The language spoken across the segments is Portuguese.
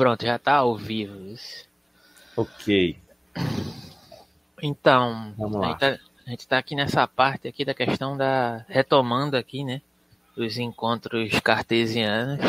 Pronto, já tá ao vivo. Ok. Então, Vamos a lá. gente, tá, a gente tá aqui nessa parte aqui da questão da retomando aqui, né, os encontros cartesianos.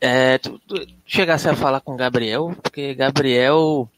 É, tu, tu chegasse a falar com o Gabriel, porque Gabriel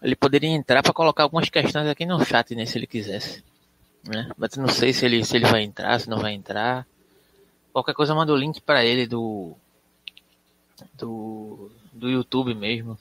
ele poderia entrar para colocar algumas questões aqui no chat, né, se ele quisesse, né? Mas não sei se ele se ele vai entrar, se não vai entrar. Qualquer coisa manda o link para ele do do do YouTube mesmo.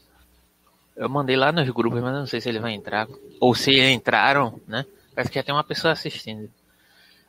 Eu mandei lá nos grupos, mas não sei se ele vai entrar. Ou se entraram, né? Parece que já tem uma pessoa assistindo.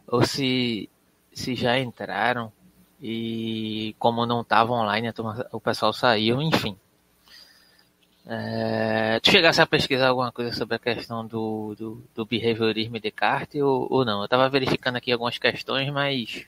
Ou se, se já entraram e como não tava online, o pessoal saiu, enfim. É, tu chegasse a pesquisar alguma coisa sobre a questão do, do, do behaviorismo e Descartes ou, ou não? Eu estava verificando aqui algumas questões, mas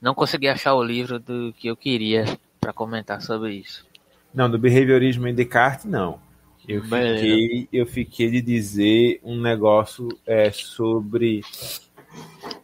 não consegui achar o livro do que eu queria para comentar sobre isso. Não, do behaviorismo em Descartes, não. Eu Beleza. fiquei, eu fiquei de dizer um negócio é, sobre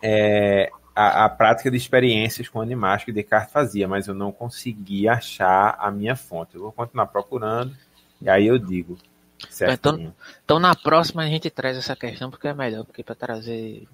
é, a, a prática de experiências com animais que Descartes fazia, mas eu não consegui achar a minha fonte. Eu vou continuar procurando e aí eu digo. Certinho. Então na próxima a gente traz essa questão porque é melhor, porque para trazer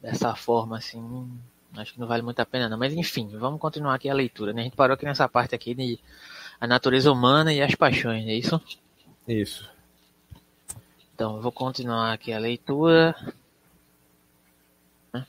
dessa forma assim, acho que não vale muito a pena não. Mas enfim, vamos continuar aqui a leitura, né? A gente parou aqui nessa parte aqui de a natureza humana e as paixões, é isso? Isso. Então eu vou continuar aqui a leitura. né?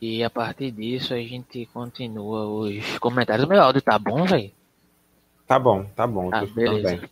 E a partir disso a gente continua os comentários. O meu áudio tá bom, velho? Tá bom, tá bom. Escutando beleza. bem.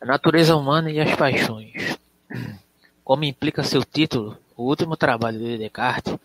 A natureza humana e as paixões. Como implica seu título, o último trabalho de Descartes,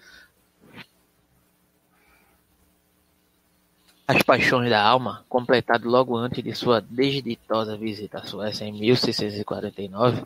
As Paixões da Alma, completado logo antes de sua desditosa visita à Suécia em 1649,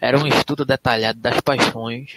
era um estudo detalhado das paixões,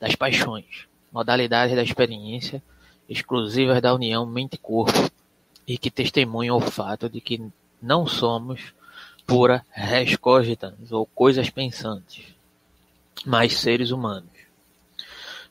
das paixões, modalidades da experiência exclusivas da união mente-corpo e que testemunham o fato de que não somos pura res cogitans, ou coisas pensantes, mas seres humanos,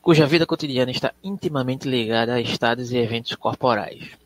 cuja vida cotidiana está intimamente ligada a estados e eventos corporais.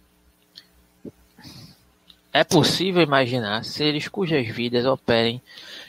É possível imaginar seres cujas vidas operem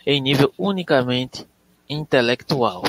em nível unicamente intelectual,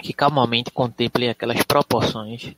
que calmamente contemplem aquelas proporções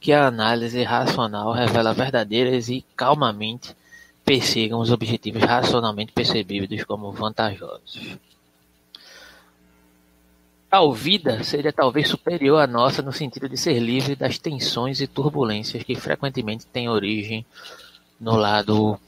que a análise racional revela verdadeiras e calmamente persigam os objetivos racionalmente percebidos como vantajosos. Tal vida seria talvez superior à nossa no sentido de ser livre das tensões e turbulências que frequentemente têm origem no lado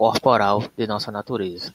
corporal de nossa natureza.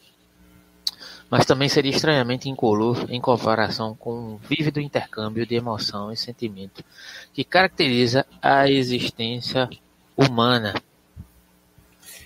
Mas também seria estranhamente incolor em comparação com o vívido intercâmbio de emoção e sentimento que caracteriza a existência humana.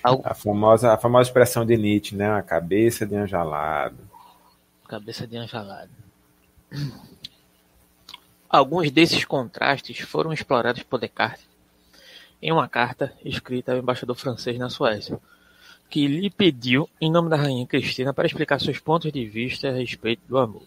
Algo A famosa, a famosa expressão de Nietzsche, né? A cabeça de angelado. Cabeça de angelado. Alguns desses contrastes foram explorados por Descartes em uma carta escrita ao embaixador francês na Suécia, que lhe pediu, em nome da rainha Cristina, para explicar seus pontos de vista a respeito do amor.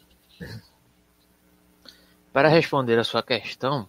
Para responder a sua questão,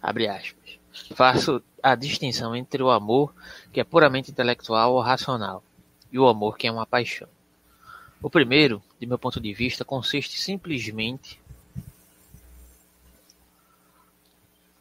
abre aspas, faço a distinção entre o amor, que é puramente intelectual ou racional, e o amor que é uma paixão. O primeiro, de meu ponto de vista, consiste simplesmente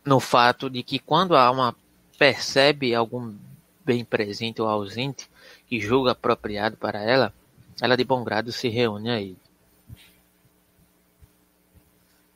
no fato de que quando a alma percebe algum bem presente ou ausente que julga apropriado para ela, ela de bom grado se reúne a ele.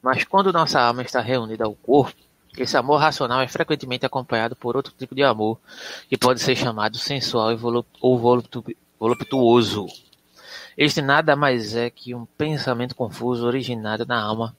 Mas quando nossa alma está reunida ao corpo, esse amor racional é frequentemente acompanhado por outro tipo de amor, que pode ser chamado sensual ou voluptu- voluptuoso. Este nada mais é que um pensamento confuso originado na alma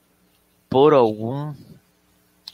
por algum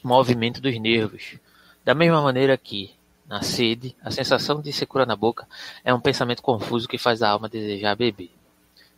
movimento dos nervos. Da mesma maneira que, na sede, a sensação de secura na boca é um pensamento confuso que faz a alma desejar beber.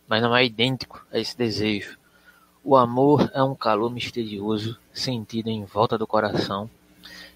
Mas não é idêntico a esse desejo. O amor é um calor misterioso sentido em volta do coração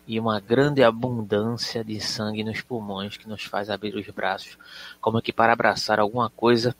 e uma grande abundância de sangue nos pulmões que nos faz abrir os braços, como que para abraçar alguma coisa,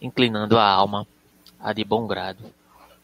inclinando a alma a de bom grado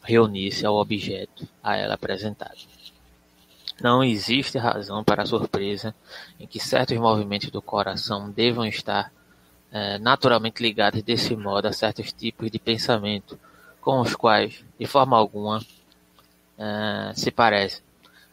reunir-se ao objeto a ela apresentado. Não existe razão para a surpresa em que certos movimentos do coração devam estar é, naturalmente ligados desse modo a certos tipos de pensamento, com os quais, de forma alguma, é, se parecem.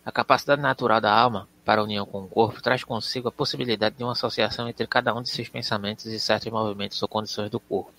A capacidade natural da alma para a união com o corpo traz consigo a possibilidade de uma associação entre cada um de seus pensamentos e certos movimentos ou condições do corpo.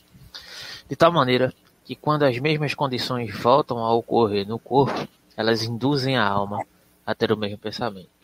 De tal maneira que quando as mesmas condições voltam a ocorrer no corpo, elas induzem a alma a ter o mesmo pensamento.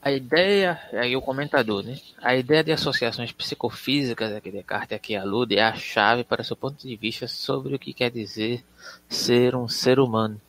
A ideia, aí o comentador, né? A ideia de associações psicofísicas a que Descartes aqui alude é a chave para seu ponto de vista sobre o que quer dizer ser um ser humano.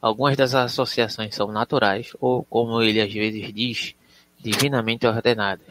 Algumas das associações são naturais ou, como ele às vezes diz, divinamente ordenadas,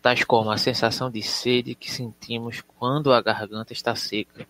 tais como a sensação de sede que sentimos quando a garganta está seca.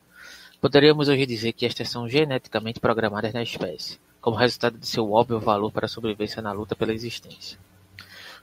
Poderíamos hoje dizer que estas são geneticamente programadas na espécie, como resultado de seu óbvio valor para a sobrevivência na luta pela existência.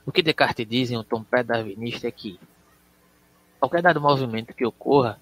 O que Descartes diz em um tom pré-darwinista é que qualquer dado movimento que ocorra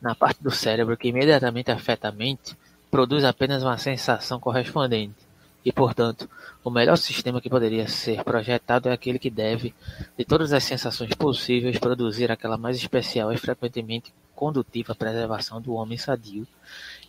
na parte do cérebro que imediatamente afeta a mente produz apenas uma sensação correspondente, e, portanto, o melhor sistema que poderia ser projetado é aquele que deve, de todas as sensações possíveis, produzir aquela mais especial e frequentemente condutiva à preservação do homem sadio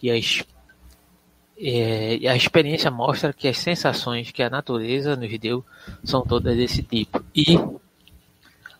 e a é, e a experiência mostra que as sensações que a natureza nos deu são todas desse tipo. E,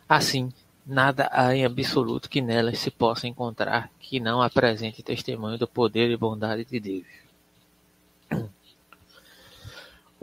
assim, nada há em absoluto que nelas se possa encontrar que não apresente testemunho do poder e bondade de Deus.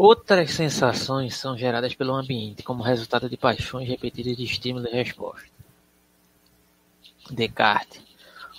Outras sensações são geradas pelo ambiente como resultado de paixões repetidas de estímulo e resposta. Descartes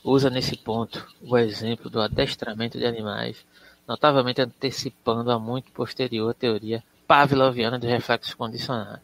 usa nesse ponto o exemplo do adestramento de animais notavelmente antecipando a muito posterior teoria pavloviana dos reflexos condicionados.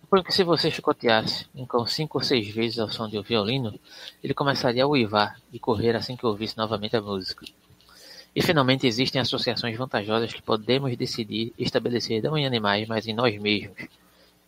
Suponho que se você chicoteasse cão cinco ou seis vezes ao som de um violino, ele começaria a uivar e correr assim que ouvisse novamente a música. E finalmente existem associações vantajosas que podemos decidir estabelecer não em animais, mas em nós mesmos.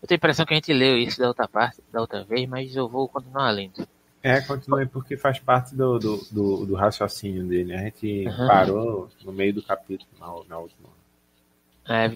Eu tenho a impressão que a gente leu isso da outra parte, da outra vez, mas eu vou continuar lendo. É, continue porque faz parte do, do, do, do raciocínio dele. A gente uhum. parou no meio do capítulo na, na última. É,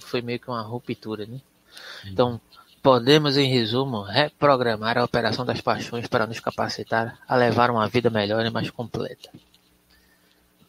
foi meio que uma ruptura, né? Então, podemos, em resumo, reprogramar a operação das paixões para nos capacitar a levar uma vida melhor e mais completa.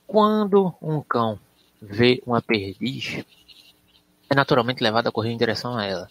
Quando um cão vê uma perdiz, é naturalmente levado a correr em direção a ela.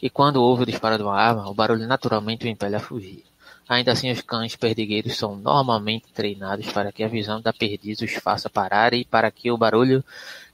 E quando ouve o disparo de uma arma, o barulho naturalmente o impele a fugir. Ainda assim os cães perdigueiros são normalmente treinados para que a visão da perdiz os faça parar e para que o barulho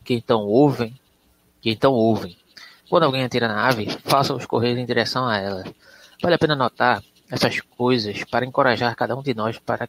que então ouvem, que então ouvem, quando alguém atira na ave, faça-os correr em direção a ela. Vale a pena notar essas coisas para encorajar cada um de nós para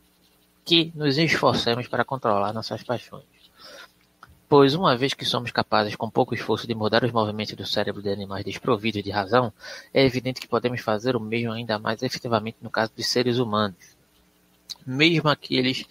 que nos esforcemos para controlar nossas paixões. Pois, uma vez que somos capazes, com pouco esforço, de mudar os movimentos do cérebro de animais desprovidos de razão, é evidente que podemos fazer o mesmo ainda mais efetivamente no caso de seres humanos. Mesmo aqueles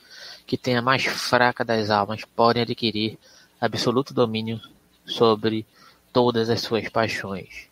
que têm a mais fraca das almas podem adquirir absoluto domínio sobre todas as suas paixões,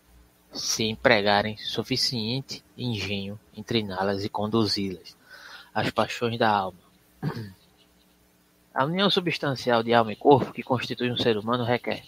se empregarem suficiente engenho em treiná-las e conduzi-las. As paixões da alma. A união substancial de alma e corpo que constitui um ser humano requer,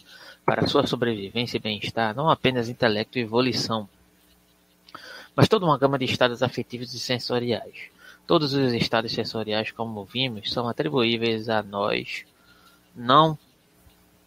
para sua sobrevivência e bem-estar, não apenas intelecto e volição, mas toda uma gama de estados afetivos e sensoriais. Todos os estados sensoriais, como vimos, são atribuíveis a nós, não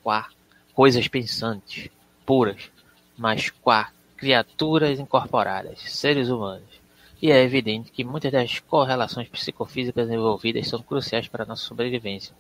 qua coisas pensantes, puras, mas qua criaturas incorporadas, seres humanos. E é evidente que muitas das correlações psicofísicas envolvidas são cruciais para a nossa sobrevivência,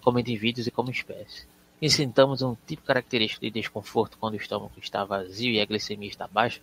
como indivíduos e como espécie. E sintamos um tipo característico de desconforto quando o estômago está vazio e a glicemia está baixa,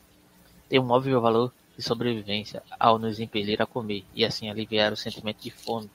tem um óbvio valor de sobrevivência ao nos impelir a comer e assim aliviar o sentimento de fome.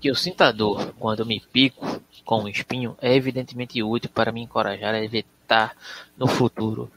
Que eu sinta dor quando me pico com um espinho é evidentemente útil para me encorajar a evitar no futuro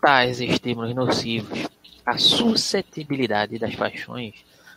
tais estímulos nocivos a suscetibilidade das paixões,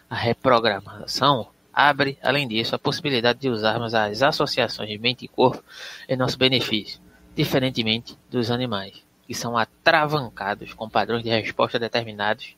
a reprogramação, abre, além disso, a possibilidade de usarmos as associações de mente e corpo em nosso benefício, diferentemente dos animais, que são atravancados com padrões de resposta determinados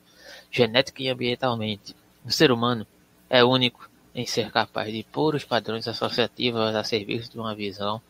genética e ambientalmente. O ser humano é único em ser capaz de pôr os padrões associativos a serviço de uma visão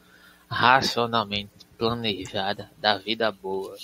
racionalmente planejada da vida boa.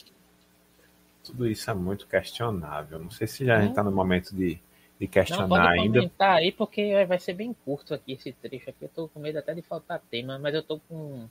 Tudo isso é muito questionável. Não sei se já a gente está no momento de, de questionar Não, pode ainda. comentar aí, porque vai ser bem curto aqui esse trecho aqui. Eu tô com medo até de faltar tema, mas eu tô com.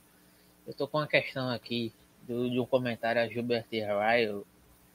Eu tô com uma questão aqui do, de um comentário a Gilbert Ryle,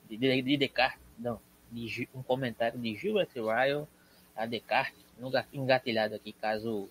de, de, de Descartes, não, de, um comentário de Gilbert Ryle a Descartes, engatilhado aqui, caso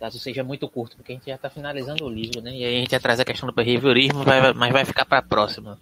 caso seja muito curto, porque a gente já está finalizando o livro, né? E aí a gente atrasa a questão do behaviorismo, vai, mas vai ficar para a próxima.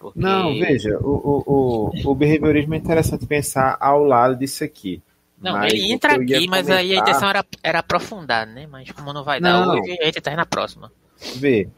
Porque... Não, veja, o, o, o, o behaviorismo é interessante pensar ao lado disso aqui. Não, ele entra aqui, comentar... mas aí a intenção era, era aprofundar, né? Mas como não vai não. dar hoje, a gente está na próxima. Vê,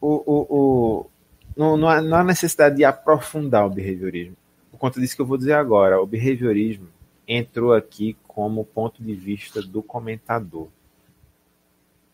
o, o, o, não, não, há, não há necessidade de aprofundar o behaviorismo. Por conta disso que eu vou dizer agora, o behaviorismo entrou aqui como ponto de vista do comentador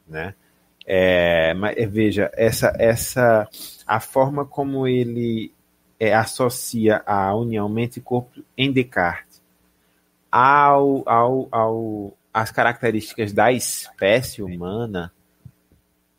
né? É, mas é, veja essa essa a forma como ele é, associa a união mente e corpo em Descartes ao, ao, ao as características da espécie humana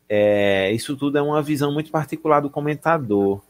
é, isso tudo é uma visão muito particular do comentador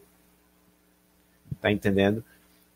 tá entendendo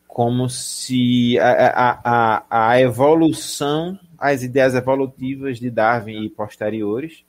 como se a, a, a, a evolução as ideias evolutivas de Darwin e posteriores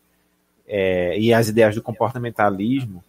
é, e as ideias do comportamentalismo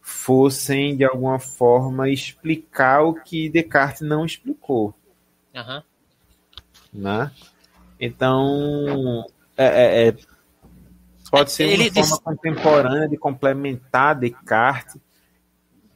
fossem, de alguma forma, explicar o que Descartes não explicou. Uhum. Né? Então, é, é, é pode ser uma forma contemporânea de complementar Descartes.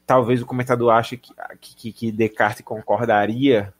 Talvez o comentador ache que, que, que Descartes concordaria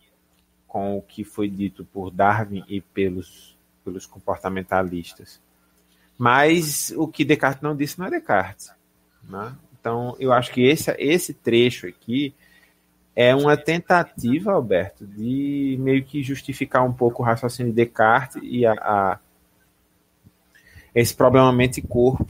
com o que foi dito por Darwin e pelos, pelos comportamentalistas. Mas o que Descartes não disse não é Descartes. Né? Então, eu acho que esse, esse trecho aqui é uma tentativa, Alberto, de meio que justificar um pouco o raciocínio de Descartes e a, a esse problema mente-corpo,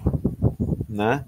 né?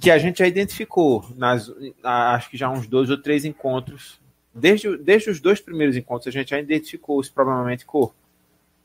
Que a gente já identificou, nas, acho que já uns dois ou três encontros, desde, desde os dois primeiros encontros, a gente já identificou esse problema mente-corpo,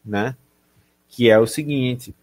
né? Que é o seguinte: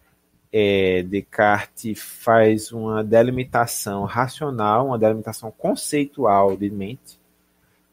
é, Descartes faz uma delimitação racional, uma delimitação conceitual de mente,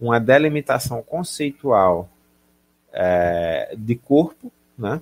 uma delimitação conceitual é, de corpo, né?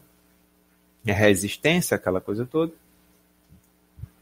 A resistência, aquela coisa toda.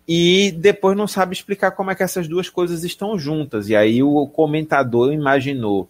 E depois não sabe explicar como é que essas duas coisas estão juntas. E aí o comentador imaginou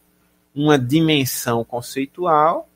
uma dimensão conceitual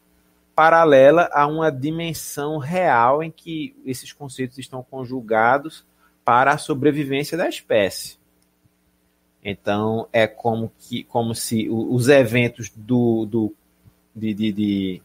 paralela a uma dimensão real em que esses conceitos estão conjugados para a sobrevivência da espécie. Então é como que como se os eventos do, do de, de, de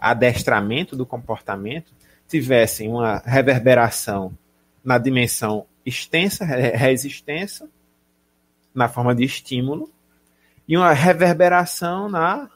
adestramento do comportamento tivessem uma reverberação na dimensão extensa, resistência, na forma de estímulo, e uma reverberação na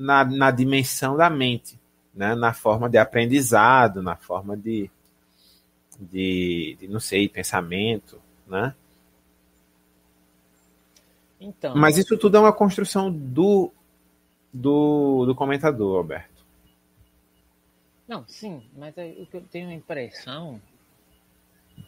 na, na dimensão da mente, né? na forma de aprendizado, na forma de, de, de não sei, pensamento, né? Então, Mas isso tudo é uma construção do, do, do comentador, Alberto. Não, sim, mas o que eu tenho a impressão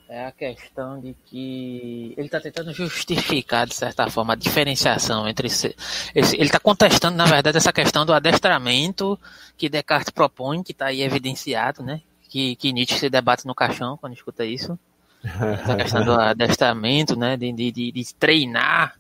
é a questão de que ele está tentando justificar, de certa forma, a diferenciação entre. Esse, ele está contestando, na verdade, essa questão do adestramento que Descartes propõe, que está aí evidenciado, né? Que, que Nietzsche se debate no caixão quando escuta isso. Essa questão do adestramento, né? De, de, de treinar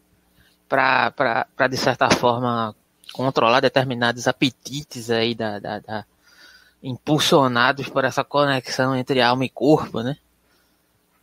para, de certa forma, controlar determinados apetites aí da, da, da impulsionados por essa conexão entre alma e corpo, né?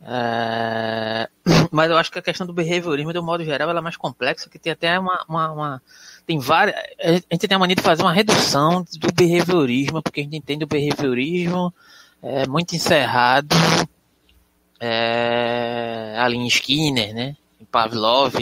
É... Mas eu acho que a questão do behaviorismo, de um modo geral, ela é mais complexa, que tem até uma, uma, uma, Tem várias. A gente tem a mania de fazer uma redução do behaviorismo, porque a gente entende o behaviorismo é, muito encerrado é, ali em Skinner, né? Em Pavlov.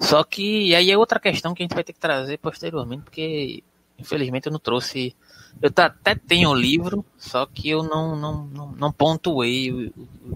Só que. Aí é outra questão que a gente vai ter que trazer posteriormente, porque infelizmente eu não trouxe eu até tenho o livro, só que eu não, não, não, não pontuei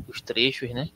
os trechos, né?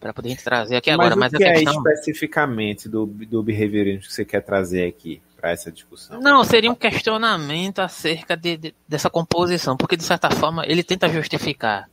Para poder trazer aqui agora. Mas o que é questão... é especificamente do, do behaviorismo que você quer trazer aqui? para essa discussão. Não, seria um questionamento acerca de, de, dessa composição, porque de certa forma ele tenta justificar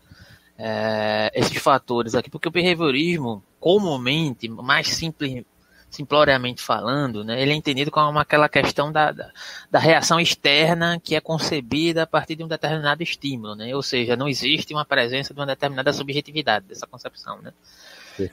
é, esses fatores aqui, porque o behaviorismo, comumente, mais simples, simploriamente falando, né, ele é entendido como aquela questão da, da, da, reação externa que é concebida a partir de um determinado estímulo, né, ou seja, não existe uma presença de uma determinada subjetividade dessa concepção, né.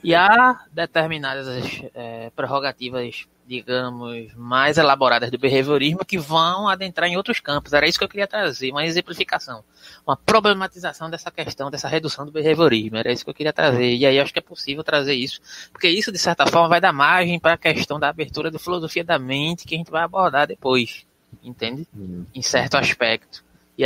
E há determinadas é, prerrogativas digamos, mais elaboradas do behaviorismo que vão adentrar em outros campos. Era isso que eu queria trazer, uma exemplificação, uma problematização dessa questão, dessa redução do behaviorismo. Era isso que eu queria trazer. E aí acho que é possível trazer isso, porque isso, de certa forma, vai dar margem para a questão da abertura da filosofia da mente que a gente vai abordar depois, entende? Uhum. Em certo aspecto. E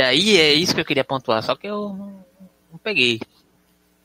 aí é isso que eu queria pontuar, só que eu não, não peguei.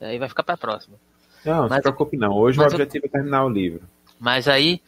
E aí vai ficar para a próxima. Não, não se preocupe não. Hoje o objetivo eu... é terminar o livro. Mas aí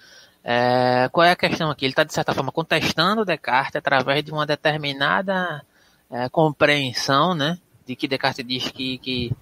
é, qual é a questão aqui? Ele está, de certa forma, contestando Descartes através de uma determinada é, compreensão, né? De que Descartes diz que, que,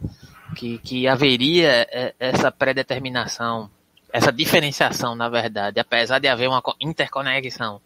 que, que haveria é, essa predeterminação, essa diferenciação, na verdade, apesar de haver uma interconexão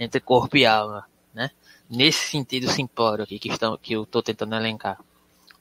entre corpo e alma, né? Nesse sentido simplório aqui que, estão, que eu estou tentando elencar.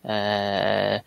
É,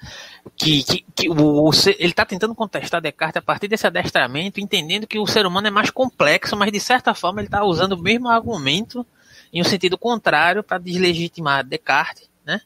que, que, que o, o, ele está tentando contestar Descartes a partir desse adestramento, entendendo que o ser humano é mais complexo, mas de certa forma ele está usando o mesmo argumento em um sentido contrário para deslegitimar Descartes, né?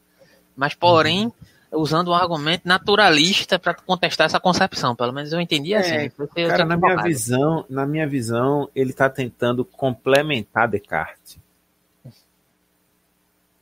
Mas porém usando um argumento naturalista para contestar essa concepção. Pelo menos eu entendi assim. É, cara, na minha visão, na minha visão, ele está tentando complementar Descartes.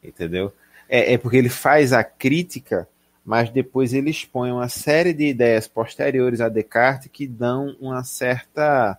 Entendeu? É, é porque ele faz a crítica, mas depois ele expõe uma série de ideias posteriores a Descartes que dão uma certa.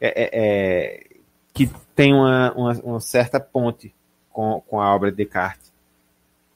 É, é, é, que tem uma, uma, uma, certa ponte com, com a obra de Descartes.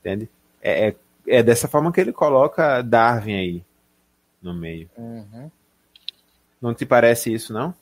Entende? É, é, é, dessa forma que ele coloca Darwin aí no meio. Uhum. Não te parece isso, não?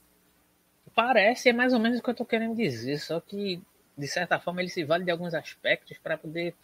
Parece, é mais ou menos o que eu estou querendo dizer, só que de certa forma, ele se vale de alguns aspectos para poder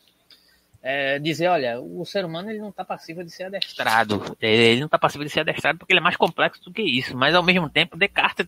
é, dizer, olha, o ser humano ele não está passível de ser adestrado. Ele não está passível de ser adestrado porque ele é mais complexo do que isso. Mas ao mesmo tempo, Descartes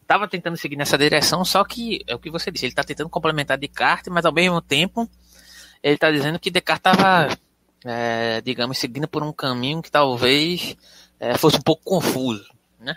estava tentando seguir nessa direção, só que é o que você disse, ele está tentando complementar Descartes, mas ao mesmo tempo ele está dizendo que Descartes estava, é, digamos, seguindo por um caminho que talvez é, fosse um pouco confuso, né?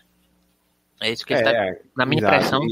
É isso que ele está, é, na minha exato. impressão.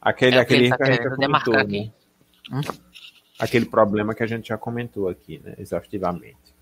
Aquele, é aquele que, tá que a gente já comentou, né? Hum? Aquele problema que a gente já comentou aqui, né? Exaustivamente.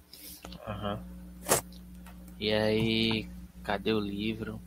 Uhum. E aí, cadê o livro?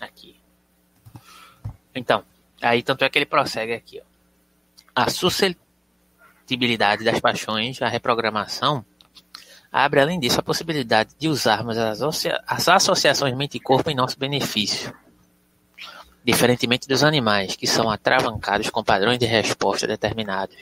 Aqui. Então, aí tanto é que ele prossegue aqui, ó. A suscetibilidade das paixões, a reprogramação, abre além disso a possibilidade de usarmos as, as associações mente e corpo em nosso benefício diferentemente dos animais, que são atravancados com padrões de resposta determinados,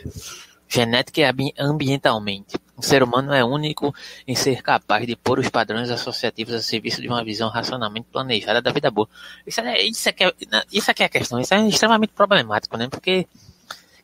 genética e ambientalmente. O ser humano é único em ser capaz de pôr os padrões associativos a serviço de uma visão racionalmente planejada da vida boa. Isso é, isso é, é isso é a questão, isso é extremamente problemático, né? Porque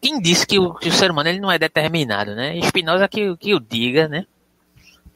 quem disse que o, que o ser humano ele não é determinado, né? Spinoza que, que o diga, né?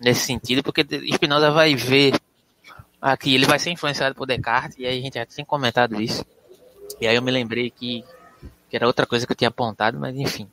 Nesse sentido, porque Spinoza vai ver aqui ele vai ser influenciado por Descartes, e aí a gente já tinha comentado isso. E aí eu me lembrei que, que era outra coisa que eu tinha apontado, mas enfim.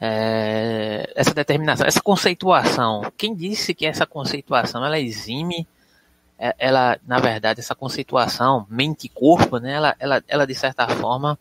É, essa determinação, essa conceituação, quem disse que essa conceituação ela exime, é, ela, na verdade, essa conceituação, mente e corpo, né, ela, ela, ela de certa forma,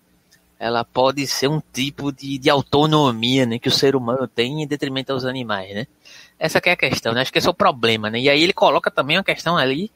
ela pode ser um tipo de, de autonomia né, que o ser humano tem em detrimento aos animais, né? Essa é a questão, né? Acho que esse é o problema, né? E aí ele coloca também uma questão ali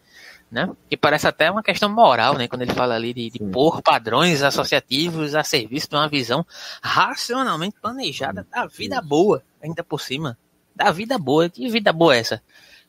né? Que parece até uma questão moral, né? Quando ele fala ali de, de pôr padrões associativos a serviço de uma visão racionalmente planejada da vida boa, ainda por cima. Da vida boa. Que vida boa é essa?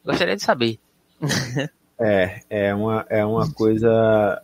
Gostaria de saber. é, é uma, é uma coisa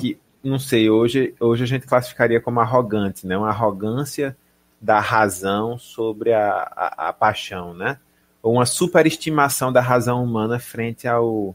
que, não sei, hoje, hoje a gente classificaria como arrogante, né? Uma arrogância da razão sobre a, a, a paixão, né? Ou uma superestimação da razão humana frente ao,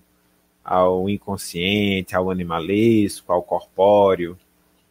ao inconsciente, ao animalesco, ao corpóreo,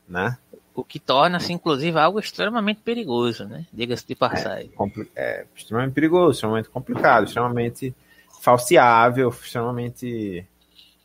né? O que torna-se, inclusive, algo extremamente perigoso, né? Diga-se de passagem. É, é, extremamente perigoso, extremamente complicado, extremamente falseável, extremamente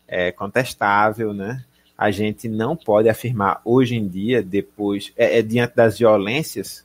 é, contestável, né? a gente não pode afirmar hoje em dia, depois, é, é diante das violências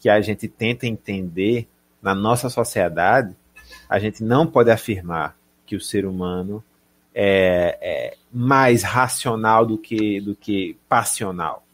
que a gente tenta entender na nossa sociedade, a gente não pode afirmar que o ser humano é, é mais racional do que, do que passional.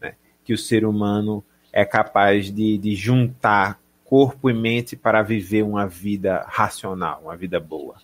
Né? Que o ser humano é capaz de, de juntar corpo e mente para viver uma vida racional, uma vida boa.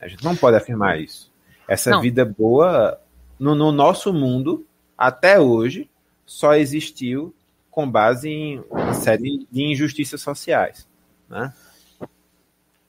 A gente não pode afirmar isso. Essa não. vida boa no, no nosso mundo, até hoje, só existiu com base em uma série de injustiças sociais. Né?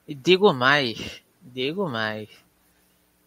E digo mais, digo mais.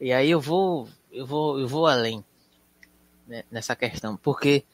E aí eu vou, eu vou, eu vou além né, nessa questão, porque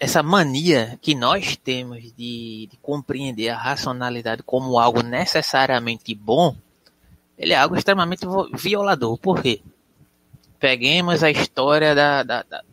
essa mania que nós temos de, de, compreender a racionalidade como algo necessariamente bom, ele é algo extremamente violador. Por quê? peguemos a história da, da, da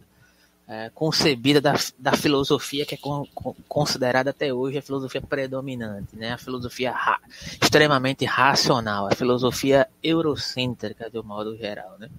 é, concebida da, da filosofia que é con, con, considerada até hoje a filosofia predominante, né? A filosofia ra, extremamente racional, a filosofia eurocêntrica de um modo geral, né?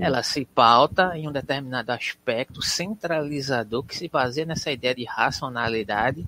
Ela se pauta em um determinado aspecto centralizador que se baseia nessa ideia de racionalidade,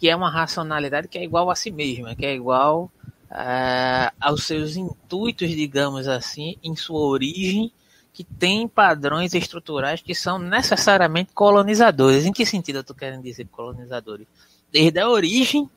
que é uma racionalidade que é igual a si mesma, que é igual uh, aos seus intuitos, digamos assim, em sua origem que tem padrões estruturais que são necessariamente colonizadores. Em que sentido eu estou querendo dizer colonizadores? Desde a origem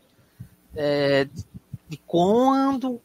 é, de quando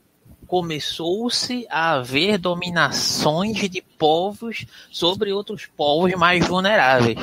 começou-se a haver dominações de povos sobre outros povos mais vulneráveis.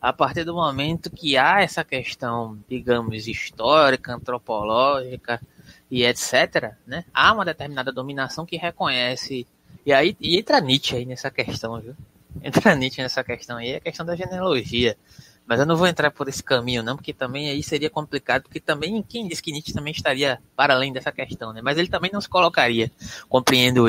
A partir do momento que há essa questão, digamos, histórica, antropológica e etc., né, há uma determinada dominação que reconhece e aí e entra Nietzsche aí nessa questão, viu? Entra Nietzsche nessa questão aí, é a questão da genealogia. Mas eu não vou entrar por esse caminho, não, porque também aí seria complicado, porque também, quem diz que Nietzsche também estaria para além dessa questão, né? Mas ele também não se colocaria, compreendo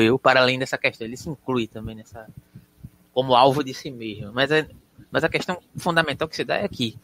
eu, para além dessa questão. Ele se inclui também nessa, como alvo de si mesmo. Mas, é, mas a questão fundamental que se dá é aqui.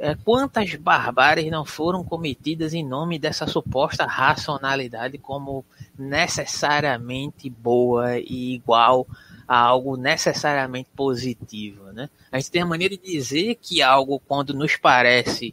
É, quantas barbáries não foram cometidas em nome dessa suposta racionalidade como necessariamente boa e igual a algo necessariamente positivo, né? A gente tem a maneira de dizer que algo quando nos parece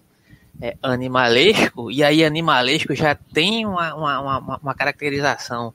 é, animalesco, e aí animalesco já tem uma, uma, uma, uma caracterização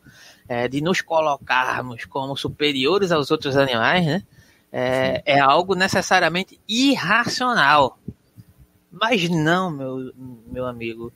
é, de nos colocarmos como superiores aos outros animais, né? É, é algo necessariamente irracional. Mas não, meu, meu amigo.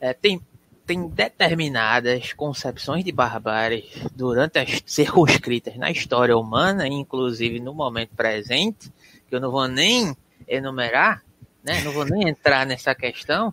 É, tem, tem determinadas concepções de barbárie durante as circunscritas na história humana, inclusive no momento presente, que eu não vou nem enumerar, né? Não vou nem entrar nessa questão,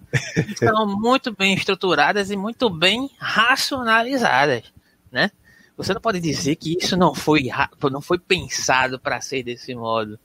são muito bem estruturadas e muito bem racionalizadas, né? Você não pode dizer que isso não foi não foi pensado para ser desse modo.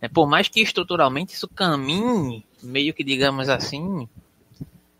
É, por mais que estruturalmente isso caminhe, meio que digamos assim,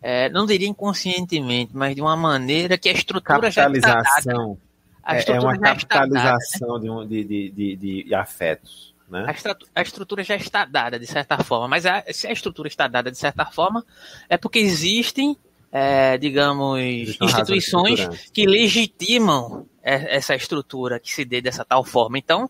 é, não diria inconscientemente, mas de uma maneira que a estrutura já está dada. A é, é uma capitalização dada, né? de, de, de, de, afetos. Né? A, a, estrutura já está dada, de certa forma, mas a, se a estrutura está dada de certa forma, é porque existem, é, digamos, instituições que legitimam essa estrutura que se dê dessa tal forma. Então,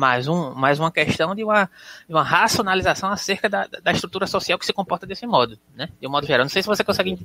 mais, um, mais uma questão de uma, de uma racionalização acerca da, da estrutura social que se comporta desse modo, né? De um modo geral. Não sei se você consegue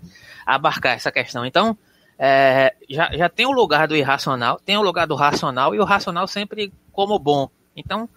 abarcar essa questão. Então, é, já, já tem o lugar do irracional, tem o lugar do racional e o racional sempre como bom. Então,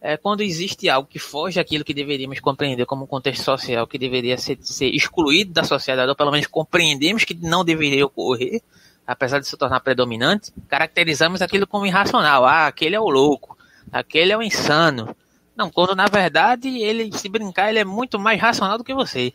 é, quando existe algo que foge daquilo que deveríamos compreender como um contexto social, que deveria ser, ser excluído da sociedade, ou pelo menos compreendemos que não deveria ocorrer, apesar de se tornar predominante, caracterizamos aquilo como irracional. Ah, aquele é o louco aquele é o insano. Não, quando na verdade ele, se brincar, ele é muito mais racional do que você,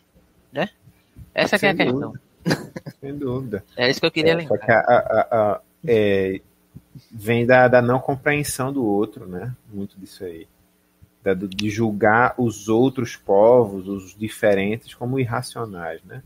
né? Essa é a questão. Sem dúvida. É isso que eu queria é, lembrar. Que a, a, a, é, vem da, da não compreensão do outro, né? Muito disso aí. Da, de julgar os outros povos, os diferentes, como irracionais, né?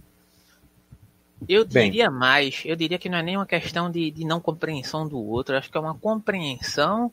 Eu diria Bem, mais, eu diria que não é nem uma questão de, de não compreensão do outro, acho que é uma compreensão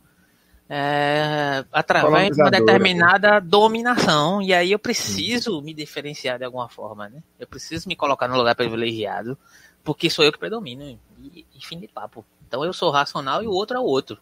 é, através de uma determinada dominação. E aí eu preciso me diferenciar de alguma forma, né? Eu preciso me colocar no lugar privilegiado porque sou eu que predomino. E, e fim de papo. Então eu sou racional e o outro é o outro,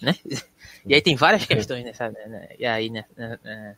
né? E aí tem várias questões nessa, né? e aí né, né, né,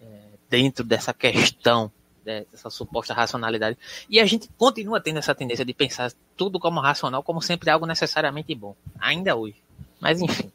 é, dentro dessa questão dessa suposta racionalidade. E a gente continua tendo essa tendência de pensar tudo como racional, como sempre algo necessariamente bom, ainda hoje. Mas enfim.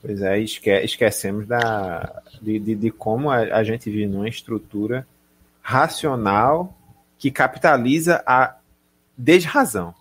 Pois é, esque esquecemos da, de, de, de como a, a, gente vive numa estrutura racional que capitaliza a desrazão.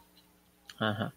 Uhum.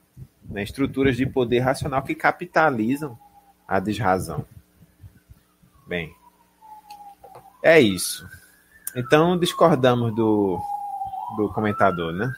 Né? Estruturas de poder racional que capitalizam a desrazão. Bem, é isso. Então discordamos do, do comentador, né?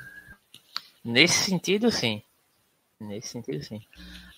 Nesse sentido, sim. Nesse sentido, sim.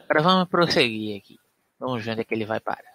Agora vamos prosseguir aqui. Vamos ver onde é que ele vai parar.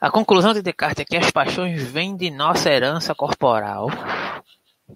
A conclusão de Descartes é que as paixões vêm de nossa herança corporal,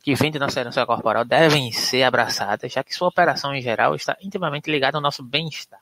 que vêm de nossa herança corporal, devem ser abraçadas, já que sua operação em geral está intimamente ligada ao nosso bem-estar.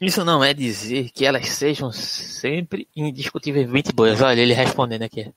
Isso não é dizer que elas sejam sempre indiscutivelmente boas. Olha, ele respondendo aqui.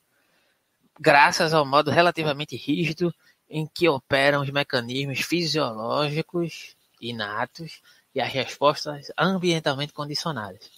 Graças ao modo relativamente rígido em que operam os mecanismos fisiológicos inatos e as respostas ambientalmente condicionadas.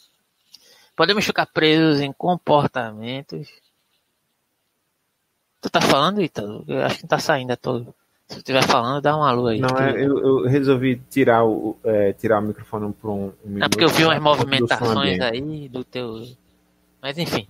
Podemos ficar presos em comportamentos. Tu tá falando, Ítalo? Eu acho que não tá saindo, é todo. Se tu estiver falando, dá uma lua aí. Não, é, eu, eu, resolvi tirar o, é, tirar o microfone por um, um minuto. É porque eu vi umas movimentações aí do teu. Mas enfim.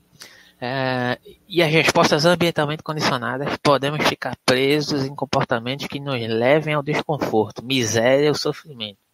É, e as respostas ambientalmente condicionadas podemos ficar presos em comportamentos que nos levem ao desconforto, miséria ou sofrimento.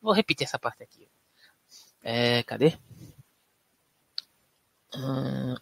Vou repetir essa parte aqui. É, cadê? Hum,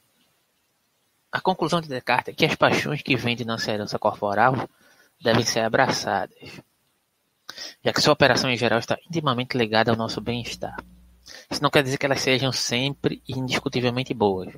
a conclusão de Descartes é que as paixões que vêm de nossa herança corporal devem ser abraçadas, já que sua operação em geral está intimamente ligada ao nosso bem-estar. Isso não quer dizer que elas sejam sempre e indiscutivelmente boas,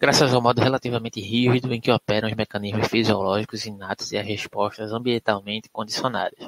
graças ao modo relativamente rígido em que operam os mecanismos fisiológicos inatos e as respostas ambientalmente condicionadas.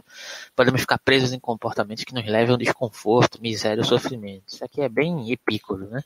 Podemos ficar presos em comportamentos que nos levem ao desconforto, miséria ou sofrimento. Isso aqui é bem epícoro, né?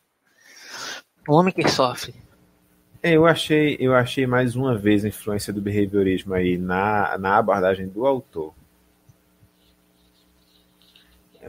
O homem que sofre. Eu achei, eu achei mais uma vez a influência do behaviorismo aí na, na abordagem do autor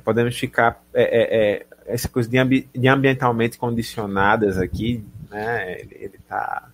podemos ficar é, é, é, essa coisa de, ambi de, ambientalmente condicionadas aqui, né? Ele está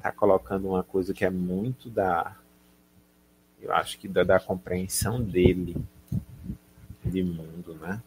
tá colocando uma coisa que é muito da, eu acho que da, da compreensão dele de mundo, né?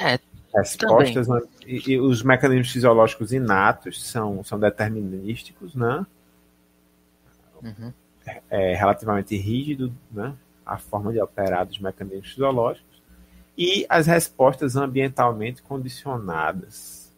É, Respostas e, e, os mecanismos fisiológicos inatos são, são determinísticos, né? Uhum. É, é relativamente rígido, né? a forma de operar dos mecanismos fisiológicos e as respostas ambientalmente condicionadas.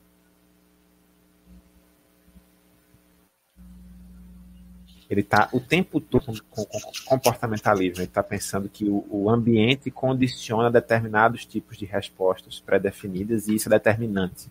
Ele está o tempo todo com, comportamentalismo. Ele está pensando que o, o, ambiente condiciona determinados tipos de respostas pré-definidas e isso é determinante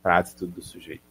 para a atitude do sujeito.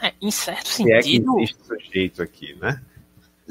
É, em certo sentido. é que existe sujeito aqui, né?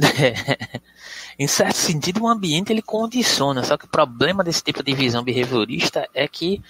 em certo sentido, o ambiente ele condiciona. Só que o problema desse tipo de visão behaviorista é que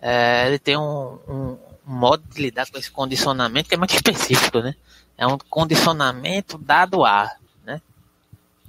é, ele tem um, um, modo de lidar com esse condicionamento que é muito específico, né? É um condicionamento dado a, né?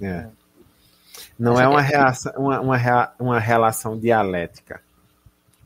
É. Não é uma, reação, uma, uma, uma relação dialética,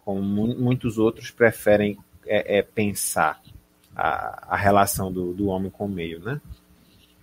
como muitos outros preferem é, é pensar a, a relação do, do homem com o meio, né?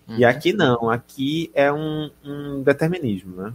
Uhum. E aqui não, aqui é um, um determinismo, né?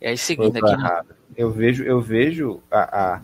E aí, seguindo aqui. No... Eu vejo, eu vejo a, a,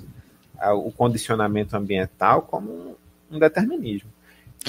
a, o condicionamento ambiental como um, um determinismo.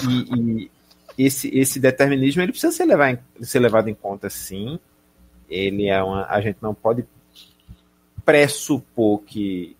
E, e, esse, esse determinismo ele precisa ser, levar em, ser levado em conta, sim. Ele é uma, a gente não pode pressupor que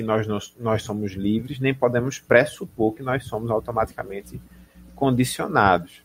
que nós, nós, nós somos livres, nem podemos pressupor que nós somos automaticamente condicionados.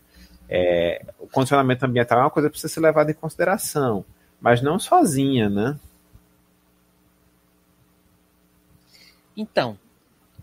É, o condicionamento ambiental é uma coisa que precisa ser levada em consideração, mas não sozinha, né? Então,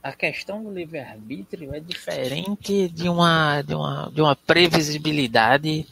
a questão do livre-arbítrio é diferente de uma, de uma, de uma previsibilidade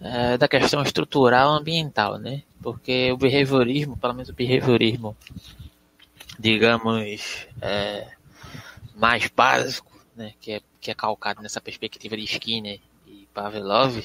é, da questão estrutural ambiental, né? Porque o behaviorismo, pelo menos o behaviorismo digamos, é, mais básico, né, que, é, que é calcado nessa perspectiva de Skinner e Pavlov,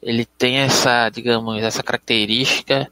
ele tem essa, digamos, essa característica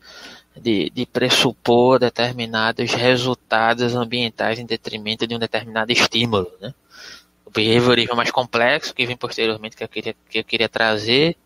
de, de pressupor determinados resultados ambientais em detrimento de um determinado estímulo, né? O behaviorismo mais complexo, que vem posteriormente, que eu queria, que eu queria trazer,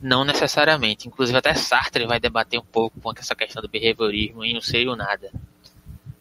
não necessariamente. Inclusive até Sartre vai debater um pouco com essa questão do behaviorismo em Um Sei o Nada.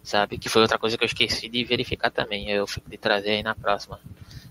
Sabe? Que foi outra coisa que eu esqueci de verificar também. Eu fico de trazer aí na próxima,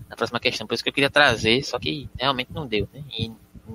na próxima questão. Por isso que eu queria trazer, só que realmente não deu, né? E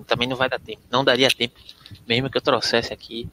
também não vai dar tempo. Não daria tempo, mesmo que eu trouxesse aqui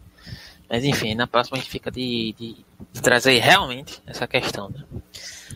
mas enfim, na próxima a gente fica de, de, de trazer realmente essa questão. Né?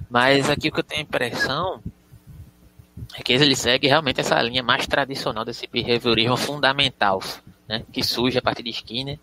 Mas aqui o que eu tenho a impressão é que ele segue realmente essa linha mais tradicional desse behaviorismo fundamental, né? que surge a partir de Skinner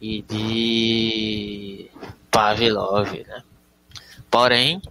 e de Pavlov. Né? Porém,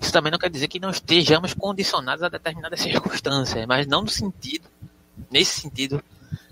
isso também não quer dizer que não estejamos condicionados a determinadas circunstâncias, mas não no sentido, nesse sentido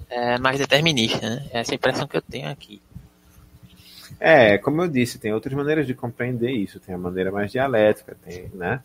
é, mais determinista. Né? Essa é a impressão que eu tenho aqui. É, como eu disse, tem outras maneiras de compreender isso. Tem a maneira mais dialética, tem, né?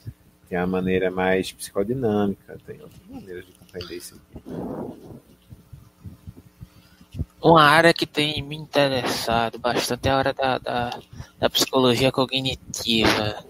Tem a maneira mais psicodinâmica, tem outras maneiras de compreender isso. Uma área que tem me interessado bastante é a área da, da, da psicologia cognitiva.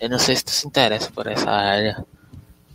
Eu não sei se tu se interessa por essa área.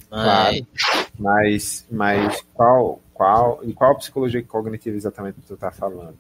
Mas... Claro. Mas, mas qual, qual, em qual psicologia cognitiva exatamente tu está falando?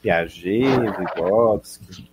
Piaget, Vygotsky?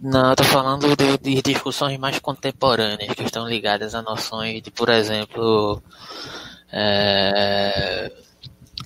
Não, eu tô falando de, de, discussões mais contemporâneas que estão ligadas a noções de, por exemplo, é,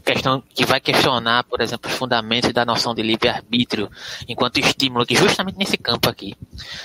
questão que vai questionar, por exemplo, os fundamentos da noção de livre-arbítrio enquanto estímulo, que justamente nesse campo aqui.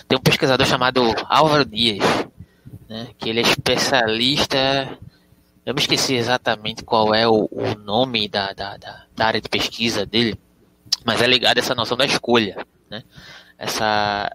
Tem um pesquisador chamado Álvaro Dias, né, que ele é especialista, eu me esqueci exatamente qual é o, o nome da, da, da, da área de pesquisa dele, mas é ligado a essa noção da escolha, né? Essa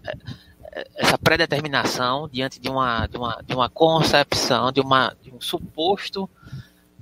essa predeterminação diante de uma, de uma, de uma concepção, de, uma, de um suposto,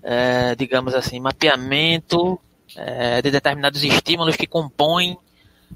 é, digamos assim, mapeamento é, de determinados estímulos que compõem,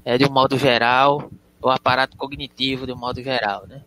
é, de um modo geral, o aparato cognitivo de um modo geral. Né?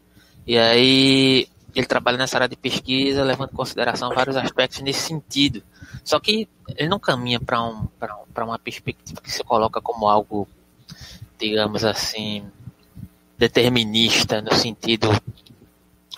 E aí ele trabalha nessa área de pesquisa, levando em consideração vários aspectos nesse sentido. Só que ele não caminha para um, um, uma perspectiva que se coloca como algo, digamos assim, determinista, no sentido.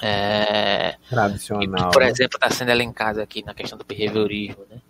É, Tradicional. Que, por né? exemplo, está sendo elencado aqui na questão do behaviorismo. Né?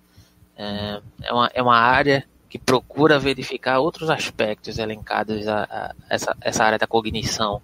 É, é, uma, é uma área que procura verificar outros aspectos elencados a, a essa, essa área da cognição,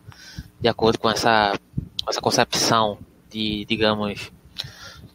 de acordo com essa, essa concepção de, digamos,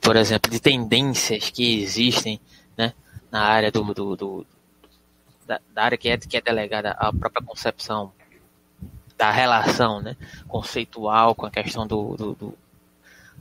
por exemplo, de tendências que existem né, na área do, do, do da, da, área que é, que é delegada à própria concepção da relação né, conceitual com a questão do, do,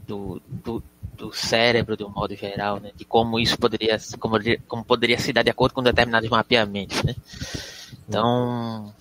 do, do, do, cérebro de um modo geral, né, de como isso poderia, como, como poderia se dar de acordo com determinados mapeamentos. Né. Então,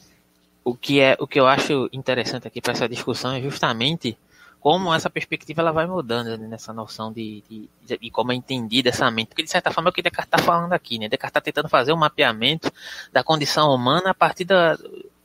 o que, é, o que eu acho interessante aqui para essa discussão é justamente como essa perspectiva ela vai mudando né, nessa noção de, de, de, como é entendida essa mente. Porque, de certa forma, é o que Descartes está falando aqui. Né? Descartes está tentando fazer um mapeamento da condição humana a partir da,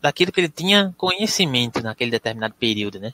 daquilo que ele tinha conhecimento naquele determinado período. Né?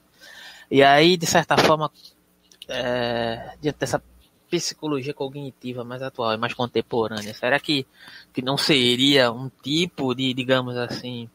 E aí, de certa forma, é, diante dessa psicologia cognitiva mais atual e mais contemporânea, será que, que não seria um tipo de, digamos assim,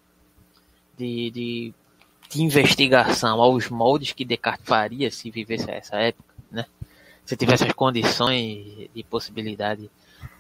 de, de de investigação aos moldes que Descartes faria se vivesse essa época, né? Se tivesse as condições de possibilidade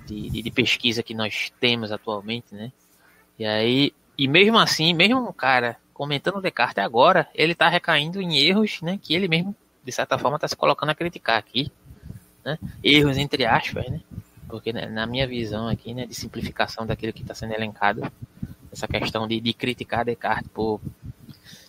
de, de, de, pesquisa que nós temos atualmente, né? E aí, e mesmo assim, mesmo um cara comentando Descartes agora, ele está recaindo em erros, né? Que ele mesmo, de certa forma, está se colocando a criticar aqui, né? Erros entre aspas, né? Porque né, na minha visão aqui, né, de simplificação daquilo que está sendo elencado, essa questão de, de criticar Descartes por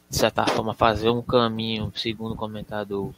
de certa forma, fazer um caminho, segundo o comentador,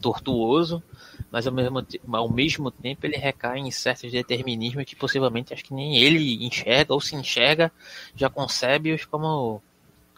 tortuoso, mas ao mesmo, ao mesmo tempo ele recai em certos determinismos que possivelmente acho que nem ele enxerga, ou se enxerga, já concebe-os como,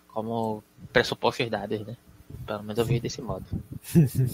como pressupostos dados, né? Pelo menos eu vejo desse modo.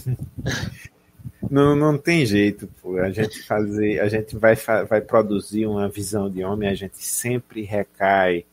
Não, não tem jeito, pô. A gente fazer, a gente vai, vai produzir uma visão de homem, a gente sempre recai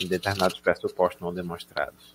em determinados pressupostos não demonstrados.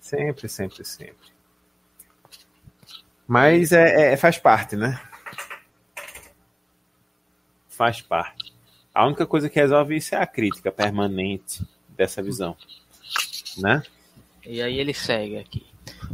Sempre, sempre, sempre. Mas é, é, faz parte, né? Faz parte. A única coisa que resolve isso é a crítica permanente dessa visão, né? E aí ele segue aqui.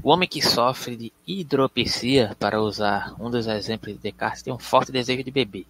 O homem que sofre de hidropisia, para usar um dos exemplos de Descartes, tem um forte desejo de beber,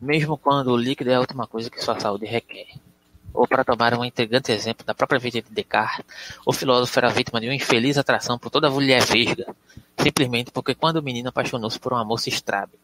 mesmo quando o líquido é a última coisa que sua saúde requer. Ou para tomar um intrigante exemplo da própria vida de Descartes, o filósofo era vítima de uma infeliz atração por toda a mulher vesga, simplesmente porque quando o menino apaixonou-se por uma moça estrábica.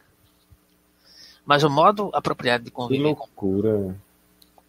Mas o modo apropriado de conviver. Que loucura.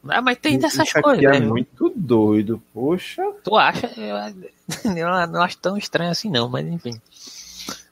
Ah, mas tem dessas Isso coisas. é né? muito doido, poxa. Tu acha? Eu, eu não acho tão estranho assim, não, mas enfim.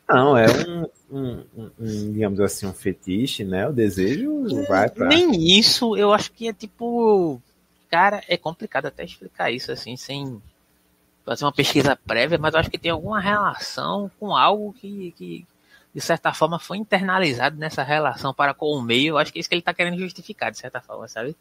Não, é um, um, um- um, digamos assim, um fetiche, né? O desejo vai pra. Nem isso, eu acho que é tipo. Cara, é complicado até explicar isso assim, sem fazer uma pesquisa prévia, mas eu acho que tem alguma relação com algo que, que de certa forma, foi internalizado nessa relação para com o meio. Eu acho que é isso que ele está querendo justificar, de certa forma, sabe?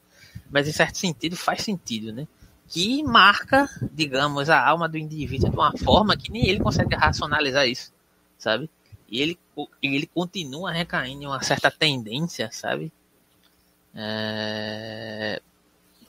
Mas em certo sentido faz sentido, né? Que marca, digamos, a alma do indivíduo de uma forma que nem ele consegue racionalizar isso, sabe? E ele, ele continua recaindo em uma certa tendência, sabe? É...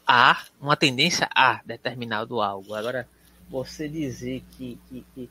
A, uma tendência a determinado algo. Agora, você dizer que, que, que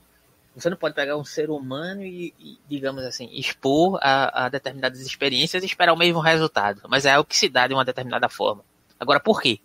você não pode pegar um ser humano e, e digamos assim, expor a, a, determinadas experiências e esperar o mesmo resultado. Mas é algo que se dá de uma determinada forma. Agora, por quê?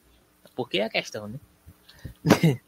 Por que é a questão, né?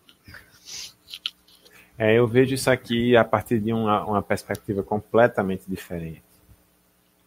é, eu vejo isso aqui a partir de uma, uma perspectiva completamente diferente.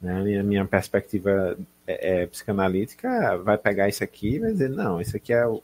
Né? A minha perspectiva é, é, psicanalítica vai pegar isso aqui e vai dizer, não, isso aqui é o,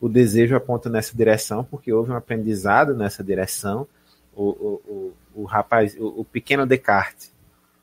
o desejo aponta nessa direção, porque houve um aprendizado nessa direção. O, o, o, o rapaz, o, o, pequeno Descartes,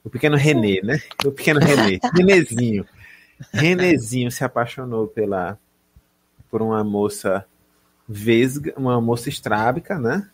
o pequeno René, né? O pequeno René, Renézinho. Renézinho se apaixonou pela por uma moça vesga, uma moça estrábica, né?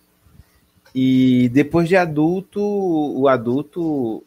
E depois de adulto, o adulto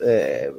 é,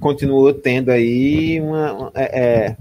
continuou tendo aí uma, uma é,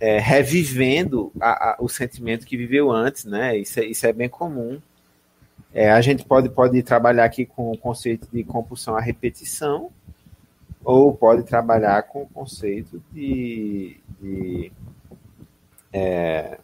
é, revivendo a, a, o sentimento que viveu antes, né? Isso é, isso é bem comum. É, a gente pode, pode trabalhar aqui com o conceito de compulsão à repetição, ou pode trabalhar com o conceito de, de é,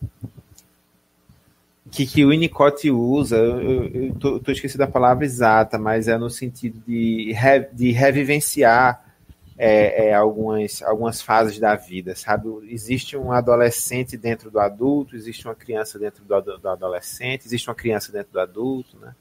que, que o Winnicott usa, eu estou esquecendo da palavra exata, mas é no sentido de, re, de revivenciar é, é, algumas, algumas fases da vida, sabe? Existe um adolescente dentro do adulto, existe uma criança dentro do, do adolescente, existe uma criança dentro do adulto, né?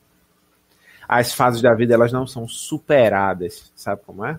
As fases da vida, elas não são superadas, sabe como é?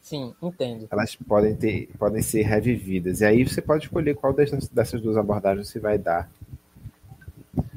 Sim, entendo. Elas podem, ter, podem ser revividas. E aí você pode escolher qual dessas, dessas duas abordagens você vai dar.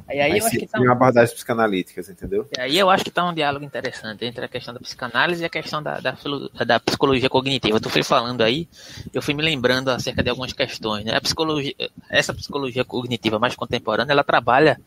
E aí, eu acho que tá um... abordagens psicanalíticas, entendeu? E aí eu acho que está um diálogo interessante entre a questão da psicanálise e a questão da, da, da, psicologia cognitiva. Tu foi falando aí, eu fui me lembrando acerca de algumas questões. Né? A psicologia, essa psicologia cognitiva mais contemporânea, ela trabalha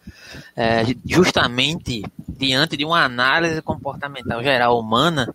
é, justamente diante de uma análise comportamental geral humana,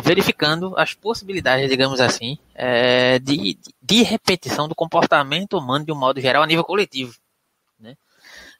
verificando as possibilidades, digamos assim, é, de, de repetição do comportamento humano de um modo geral a nível coletivo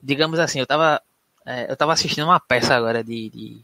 digamos assim, eu tava, é, eu tava assistindo uma peça agora de, de,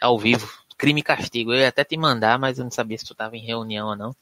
ao vivo, Crime e Castigo. Eu ia até te mandar, mas eu não sabia se tu tava em reunião ou não.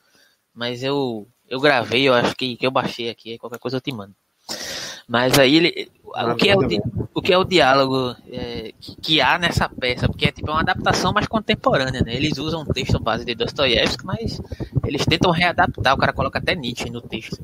Mas eu, eu gravei, eu acho que, que eu baixei aqui, qualquer coisa eu te mando. Mas aí ele, o, que é o, o que é o diálogo é, que, que, há nessa peça? Porque é tipo uma adaptação mais contemporânea, né? Eles usam um texto base de Dostoiévski, mas eles tentam readaptar, o cara coloca até Nietzsche no texto.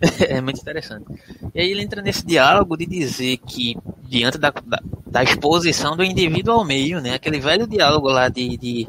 é muito interessante. E aí ele entra nesse diálogo de dizer que, diante da, da, da exposição do indivíduo ao meio, né? Aquele velho diálogo lá de, de,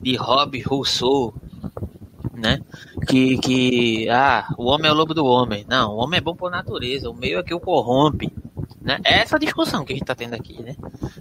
de Rob Rousseau, né? Que, que, ah, o homem é o lobo do homem. Não, o homem é bom por natureza, o meio é que o corrompe. Né? É essa discussão que a gente está tendo aqui, né?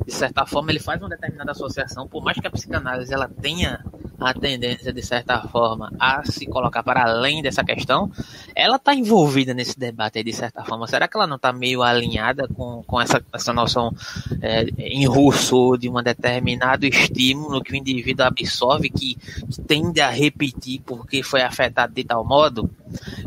De certa forma, ele faz uma determinada associação, por mais que a psicanálise ela tenha a tendência, de certa forma, a se colocar para além dessa questão, ela está envolvida nesse debate aí, de certa forma. Será que ela não está meio alinhada com, com essa, essa noção é, em Rousseau de um determinado estímulo que o indivíduo absorve, que, que tende a repetir porque foi afetado de tal modo?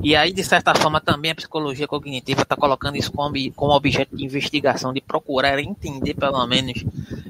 E aí, de certa forma, também a psicologia cognitiva está colocando isso como, como objeto de investigação, de procurar entender, pelo menos,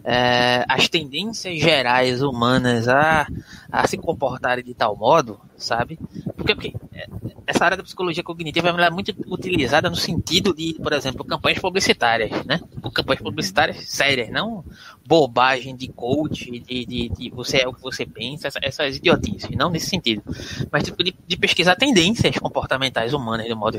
é, as tendências gerais humanas a, a se comportarem de tal modo, sabe? Porque, porque é, essa área da psicologia cognitiva é muito utilizada no sentido de, por exemplo, campanhas publicitárias, né? Campanhas publicitárias sérias, não bobagem de coach, de, de, de você é o que você pensa, essas, essas idiotices, não nesse sentido. Mas tipo, de, de, pesquisar tendências comportamentais humanas de modo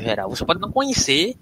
geral. Você pode não conhecer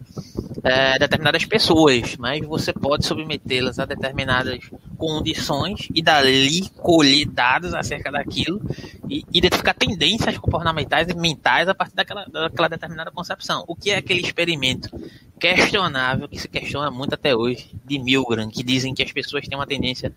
é, determinadas pessoas, mas você pode submetê-las a determinadas condições e dali colher dados acerca daquilo e identificar tendências comportamentais e mentais a partir daquela, daquela determinada concepção. O que é aquele experimento questionável que se questiona muito até hoje de Milgram, que dizem que as pessoas têm uma tendência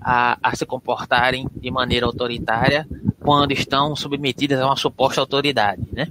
a, a se comportarem de maneira autoritária quando estão submetidas a uma suposta autoridade, né?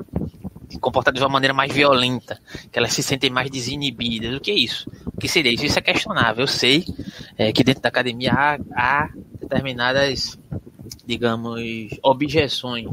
Comportar de uma maneira mais violenta, que elas se sentem mais desinibidas. O que é isso? O que seria isso? Isso é questionável. Eu sei é, que dentro da academia há, há determinadas, digamos, objeções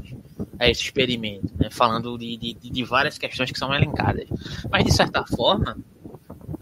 a esse experimento, né? falando de, de, de, várias questões que são elencadas. Mas, de certa forma,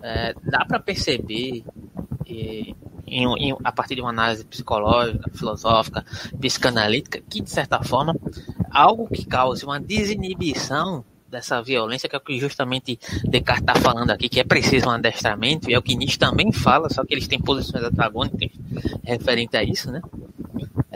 é, dá para perceber, em, em, a partir de uma análise psicológica, filosófica, psicanalítica, que, de certa forma, algo que cause uma desinibição dessa violência, que é o que justamente Descartes está falando aqui, que é preciso um adestramento, e é o que Nietzsche também fala, só que eles têm posições antagônicas referente a isso, né?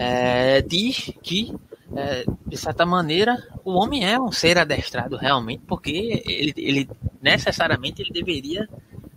É, diz que é, de certa maneira, o homem é um ser adestrado realmente, porque ele, ele necessariamente ele deveria,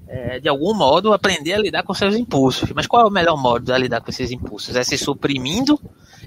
é, de algum modo, aprender a lidar com seus impulsos. Mas qual é o melhor modo de lidar com esses impulsos? É se suprimindo,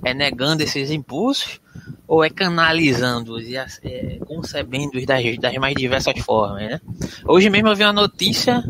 é negando esses impulsos, ou é canalizando-os e é, concebendo-os das, das, mais diversas formas? Né? Hoje mesmo eu vi uma notícia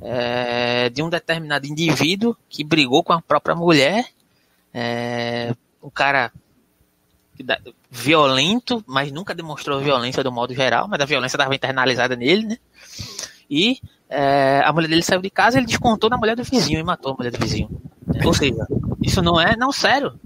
é, de um determinado indivíduo que brigou com a própria mulher. É, o cara violento, mas nunca demonstrou violência do modo geral, mas a violência estava internalizada nele, né? E é, a mulher dele saiu de casa, ele descontou na mulher do vizinho e matou a mulher do vizinho. Ou seja, isso não é, não sério.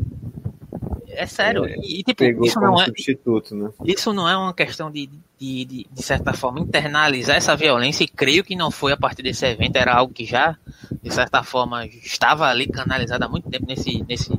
É sério. É, e tipo, isso não é substituto, né? Isso não é uma questão de, de, de, de, certa forma, internalizar essa violência, e creio que não foi a partir desse evento, era algo que já, de certa forma, estava ali canalizado há muito tempo nesse, nesse,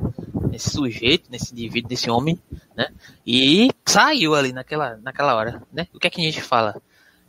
nesse sujeito, nesse indivíduo, nesse homem, né? E saiu ali naquela, naquela hora, né? O que é que a gente fala?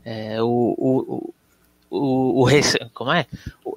É, o, o, o, o, como é?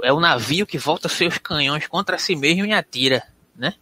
É o navio que volta seus canhões contra si mesmo e atira, né?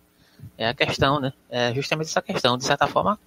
É a questão, né? É justamente essa questão. De certa forma,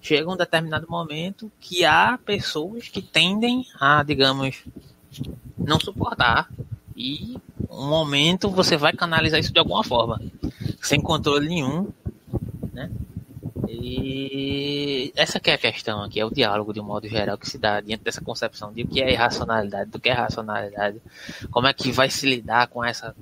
chega um determinado momento que há pessoas que tendem a, digamos, não suportar e um momento você vai canalizar isso de alguma forma sem controle nenhum, né? E essa que é a questão aqui, é o diálogo de um modo geral que se dá diante dessa concepção de o que é irracionalidade, do que é racionalidade, como é que vai se lidar com essa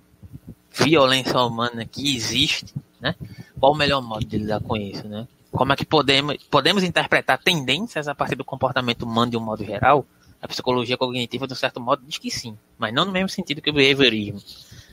violência humana que existe, né? Qual o melhor modo de lidar com isso, né? Como é que podemos, podemos interpretar tendências a partir do comportamento humano de um modo geral? A psicologia cognitiva, de um certo modo, diz que sim, mas não no mesmo sentido que o behaviorismo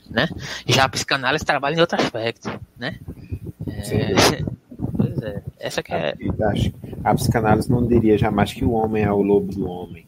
né? Já a psicanálise trabalha em outro aspecto, né? É, pois é, essa que é... A psicanálise não diria jamais que o homem é o lobo do homem,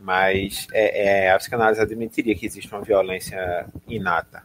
mas é, é, a psicanálise admitiria que existe uma violência inata.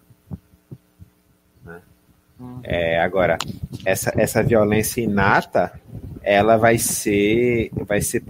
É, agora, essa, essa violência inata, ela vai ser, vai ser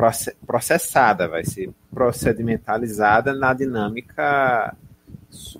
processada, vai ser procedimentalizada na dinâmica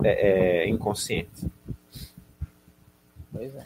é, é, inconsciente. Pois é.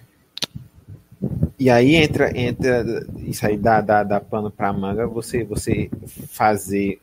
E aí entra, entra isso aí dá, dá, dá pano para manga você, você fazer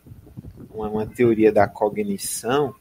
uma, uma teoria da cognição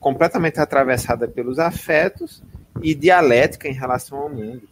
completamente atravessada pelos afetos e dialética em relação ao mundo,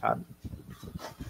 sabe?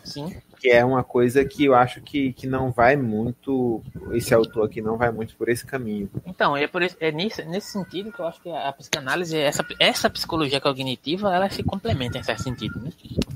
Sim que é uma coisa que eu acho que, que não vai muito, esse autor aqui não vai muito por esse caminho. Então, é, por é nesse, nesse sentido que eu acho que a psicanálise, essa, essa psicologia cognitiva, ela se complementa em certo sentido, né?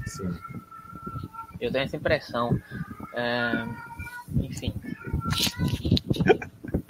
Sim. Eu tenho essa impressão. É, enfim.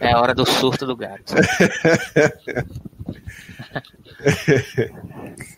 É a hora do surto do gato.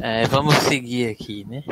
é, vamos seguir aqui, né?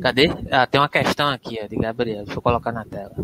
Cadê? Ah, tem uma questão aqui, ó, de Gabriel. Deixa eu colocar na tela.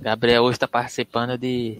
Gabriel hoje está participando de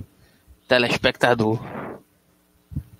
telespectador.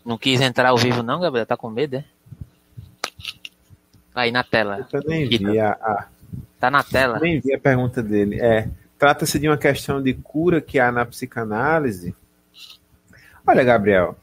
Não quis entrar ao vivo, não, Gabriel? Tá com medo, é? Aí na tela. Eu nem vi a, a... Tá na tela. Nem vi a pergunta dele. É. Trata-se de uma questão de cura que há na psicanálise. Olha, Gabriel,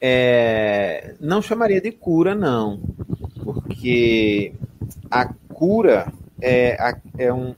é, não chamaria de cura, não, porque a cura é, é um,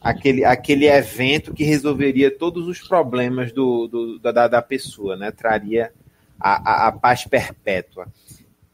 aquele, aquele evento que resolveria todos os problemas do, do da, da pessoa, né? Traria a, a, a, paz perpétua.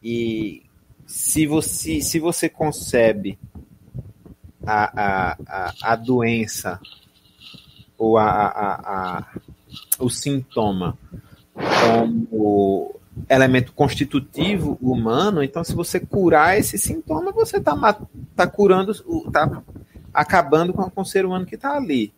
E se você, se você concebe a, a, a, doença ou a, a, o sintoma como elemento constitutivo humano, então se você curar esse sintoma, você está tá curando, está acabando com, o ser humano que está ali.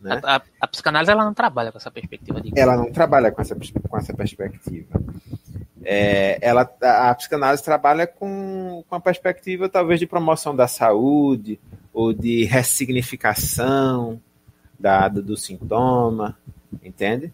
Né? A, a, a, psicanálise ela não trabalha com essa perspectiva. De... Ela não trabalha com essa, com essa perspectiva. É, ela, a, a psicanálise trabalha com, com a perspectiva talvez de promoção da saúde ou de ressignificação da, do, do sintoma, entende?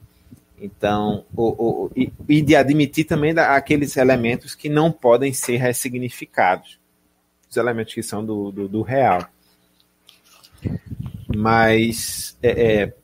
Então, o, o, e, e, de admitir também da, aqueles elementos que não podem ser ressignificados, os elementos que são do, do, do real. Mas é, é,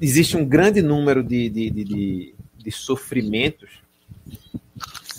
existe um grande número de, de, de, de sofrimentos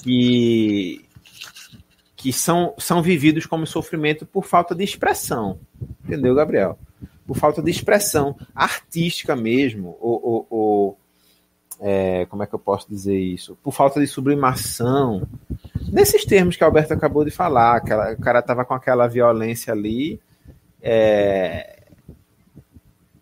que, que são, são vividos como sofrimento por falta de expressão. Entendeu, Gabriel? Por falta de expressão artística mesmo, ou, ou, ou é, como é que eu posso dizer isso? Por falta de sublimação. Nesses termos que a Alberto acabou de falar, aquela, o cara tava com aquela violência ali, é,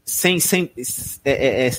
sem, sem, é, é, é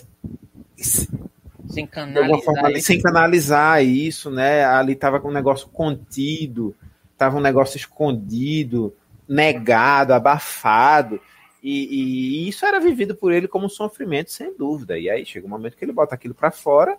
sem canalizar, forma, sem canalizar isso, né? Ali tava com um negócio contido, tava um negócio escondido, negado, abafado. E, e, isso era vivido por ele como um sofrimento, sem dúvida. E aí chega um momento que ele bota aquilo para fora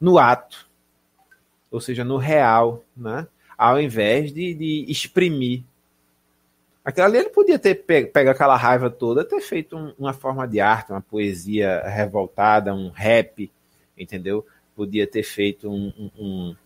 no ato, ou seja, no real, né? ao invés de, de exprimir. Aquilo ali ele podia ter pego, pego aquela raiva toda, ter feito um, uma forma de arte, uma poesia revoltada, um rap, entendeu? Podia ter feito um, um, um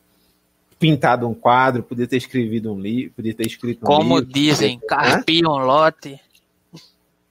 pintado um quadro, podia ter escrevido um livro, podia ter escrito um Como livro, dizem, carpir um lote.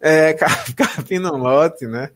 É, capina um lote, né?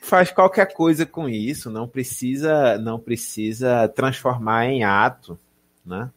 Faz qualquer coisa com isso, não precisa, não precisa transformar em ato, né?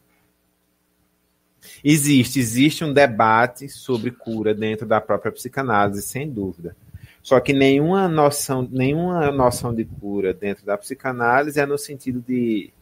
Existe, existe um debate sobre cura dentro da própria psicanálise, sem dúvida. Só que nenhuma noção, nenhuma noção de cura dentro da psicanálise é no sentido de,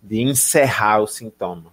de encerrar o sintoma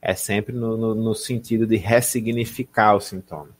é sempre no, no, no sentido de ressignificar o sintoma.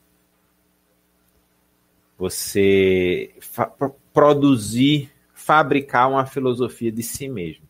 Você fa produzir, fabricar uma filosofia de si mesmo.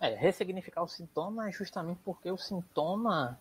É, ressignificar o sintoma é justamente porque o sintoma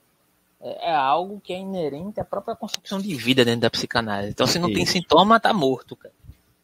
é, é algo que é inerente à própria construção de vida dentro da psicanálise. Então, se não isso. tem sintoma, tá morto, cara.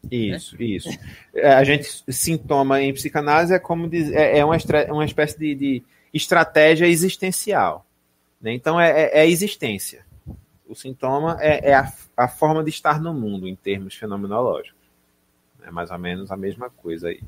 Isso, né? isso. É, a gente, sintoma em psicanálise é como diz, é, é uma, uma espécie de, de estratégia existencial. Né? Então, é, é, é, a existência. O sintoma é, é a, a, forma de estar no mundo, em termos fenomenológicos. É mais ou menos a mesma coisa aí.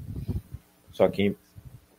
Só que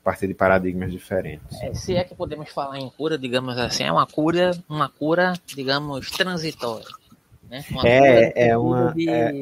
a partir de paradigmas diferentes. É, se é que podemos falar em cura, digamos assim, é uma cura, uma cura, digamos, transitória. Né? Uma é, é uma. De, é,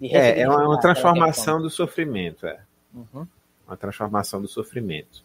de é, é uma, uma transformação do sofrimento, é. Uhum. Uma transformação do sofrimento.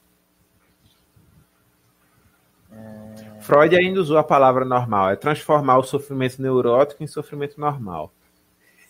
Freud ainda usou a palavra normal, é transformar o sofrimento neurótico em sofrimento normal.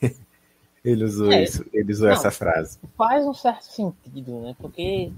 ele usou é, isso, ele usou não, essa frase. Faz um certo sentido, né? Porque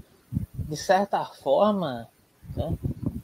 de certa forma, né,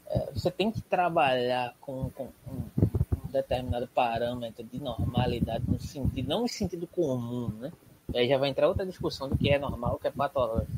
é, você tem que trabalhar com, com um, um, determinado parâmetro de normalidade no sentido, não no sentido comum, né? E aí já vai entrar outra discussão do que é normal, o que é patológico.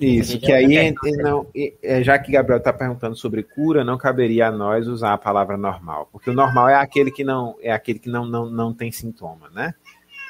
Isso, que aí, não, é, já que Gabriel está perguntando sobre cura, não caberia a nós usar a palavra normal, porque o normal é aquele que não é aquele que não, não, não tem sintoma, né?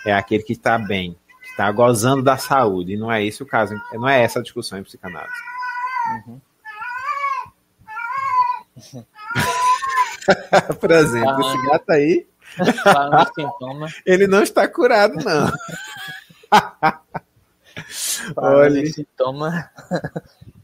É aquele que está bem, que está gozando da saúde, e não é esse o caso, não é essa a discussão em psicanálise. Uhum. Por exemplo, esse gato aí, ele não está curado, não. Olha, toma.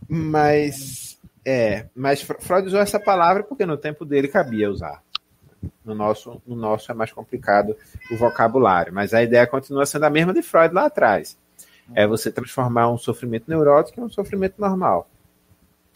Mas é, mas Freud usou essa palavra porque no tempo dele cabia usar. No nosso, no nosso é mais complicado o vocabulário, mas a ideia continua sendo a mesma de Freud lá atrás. É você transformar um sofrimento neurótico em um sofrimento normal.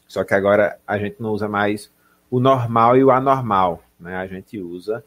Só que agora a gente não usa mais o normal e o anormal, né? A gente usa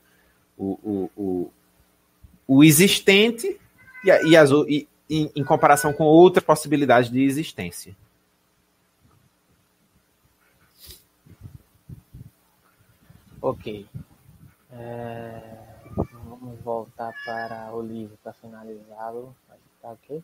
o, o, o, o existente e, e, as, e em, em comparação com outras possibilidades de existência. Ok. É, vamos voltar para o livro para finalizá-lo. Acho que tá ok.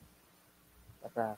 Dá para.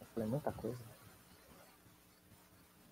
Eu falei muita coisa.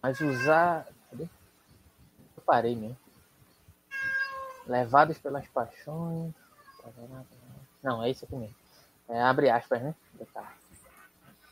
Mas usar. Cadê? Eu parei mesmo. Levados pelas paixões. Não, é isso aqui mesmo. É, abre aspas, né?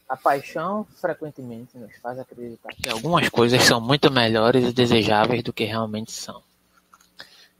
A paixão frequentemente nos faz acreditar que algumas coisas são muito melhores e desejáveis do que realmente são.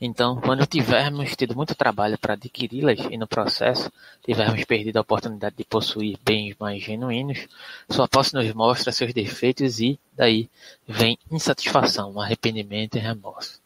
Então, quando tivermos tido muito trabalho para adquiri-las e no processo tivermos perdido a oportunidade de possuir bens mais genuínos, sua posse nos mostra seus defeitos e, daí, vem insatisfação, arrependimento e remorso.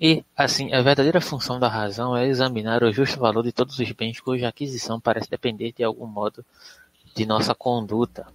E, assim, a verdadeira função da razão é examinar o justo valor de todos os bens cuja aquisição parece depender de algum modo de nossa conduta,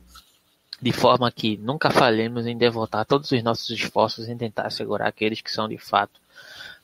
de forma que nunca falhemos em devotar todos os nossos esforços em tentar assegurar aqueles que são de fato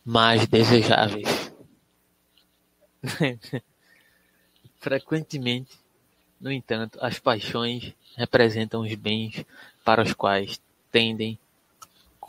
mais desejáveis. Frequentemente, no entanto, as paixões representam os bens para os quais tendem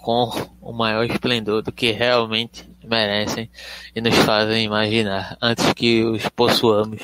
com o maior esplendor do que realmente merecem e nos fazem imaginar antes que os possuamos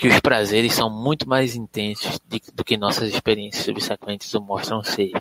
que os prazeres são muito mais intensos do que nossas experiências subsequentes o mostram ser.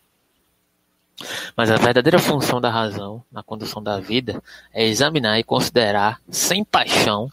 Mas a verdadeira função da razão na condução da vida é examinar e considerar sem paixão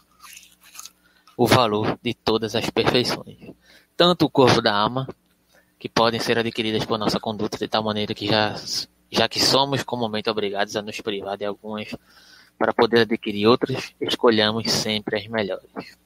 o valor de todas as perfeições, tanto o corpo da alma, que podem ser adquiridas por nossa conduta de tal maneira que já, já que somos comumente obrigados a nos privar de algumas para poder adquirir outras, escolhamos sempre as melhores.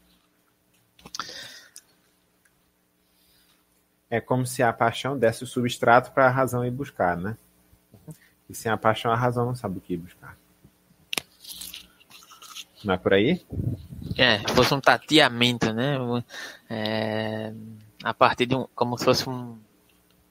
É como se a paixão desse o substrato para a razão ir buscar, né? E sem a paixão, a razão não sabe o que ir buscar. Não é por aí? É, fosse um tateamento, né? É, a partir de um. como se fosse um.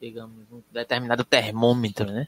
Digamos, um determinado termômetro, né?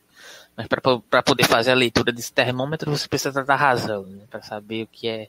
Mas para poder fazer a leitura desse termômetro, você precisa da razão, né? Para saber o que é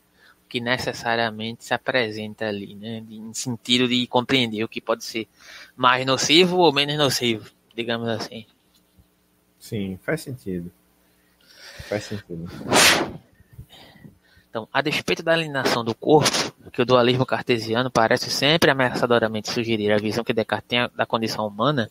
que necessariamente se apresenta ali, né? Em sentido de compreender o que pode ser mais nocivo ou menos nocivo, digamos assim. Sim, faz sentido. Faz sentido. Então, a despeito da alienação do corpo, que o dualismo cartesiano parece sempre ameaçadoramente sugerir a visão que Descartes tem da condição humana,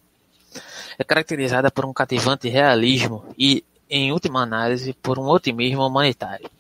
é caracterizada por um cativante realismo e, em última análise, por um otimismo humanitário.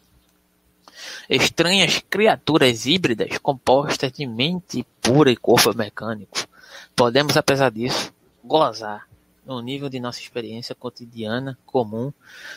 Estranhas criaturas híbridas compostas de mente pura e corpo mecânico. Podemos, apesar disso, gozar, no nível de nossa experiência cotidiana comum,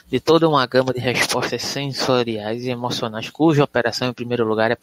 de toda uma gama de respostas sensoriais e emocionais cuja operação, em primeiro lugar, é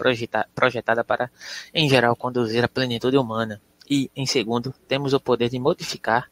projetada para, em geral, conduzir à plenitude humana. E, em segundo, temos o poder de modificar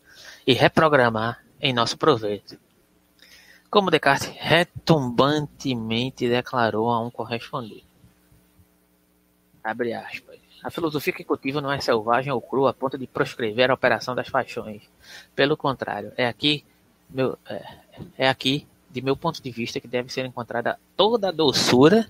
e reprogramar em nosso proveito como Descartes retumbantemente declarou a um correspondente. Abre aspas. A filosofia que cultiva não é selvagem ou crua a ponto de proscrever a operação das paixões. Pelo contrário, é aqui, meu, é, é aqui, de meu ponto de vista, que deve ser encontrada toda a doçura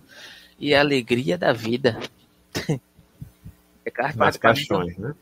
e a alegria da vida. Descartes paixões, né?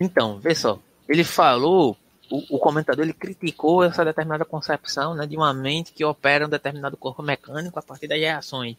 Então, vê só. Ele falou o, o, comentador ele criticou essa determinada concepção né, de uma mente que opera um determinado corpo mecânico a partir das reações.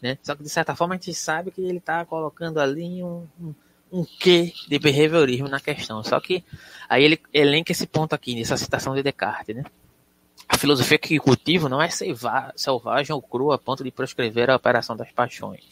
Né? Só que, de certa forma, a gente sabe que ele está colocando ali um, um, um quê de behaviorismo na questão. Só que aí ele elenca esse ponto aqui, nessa citação de Descartes. Né? A filosofia que cultivo não é selvagem ou crua a ponto de proscrever a operação das paixões.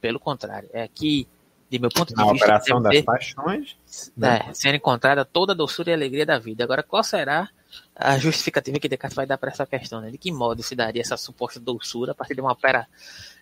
Pelo contrário, é que de meu ponto de a vista. Operação das paixões. Né? É, sendo encontrada toda a doçura e alegria da vida. Agora, qual será a justificativa que Descartes vai dar para essa questão, né? De que modo se daria essa suposta doçura a partir de uma opera,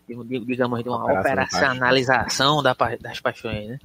digamos, de uma operacionalização da, das paixões, né?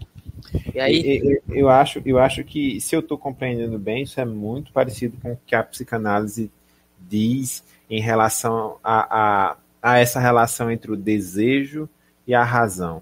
E aí... Eu, eu, acho, eu acho que, se eu estou compreendendo bem, isso é muito parecido com o que a psicanálise diz em relação a, a, a essa relação entre o desejo e a razão.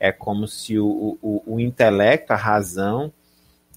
É como se o, o, o intelecto, a razão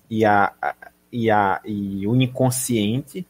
e, a, e, a, e o inconsciente,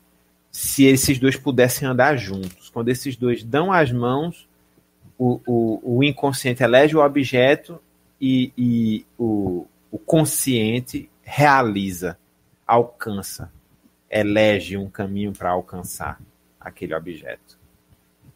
se esses dois pudessem andar juntos. Quando esses dois dão as mãos, o, o, o inconsciente elege o objeto e, e o, o consciente realiza, alcança, elege um caminho para alcançar aquele objeto.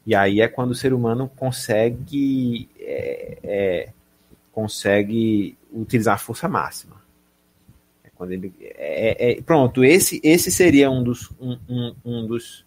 E aí é quando o ser humano consegue é, é, consegue utilizar a força máxima. É quando ele é, é, pronto, esse esse seria um dos um, um, um dos,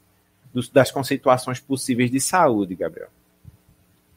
dos, das conceituações possíveis de saúde, Gabriel.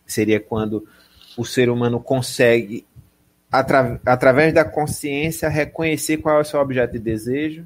Seria quando o ser humano consegue atra através da consciência, reconhecer qual é o seu objeto de desejo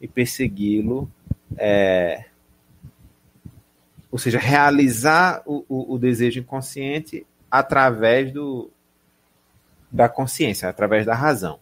e persegui-lo. É, ou seja, realizar o, o, o, desejo inconsciente através do, da consciência, através da razão.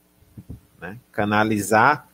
Né? Canalizar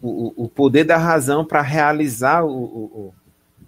o, o poder da razão para realizar o, o,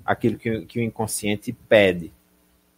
aquilo que, que o inconsciente pede.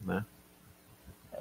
Né?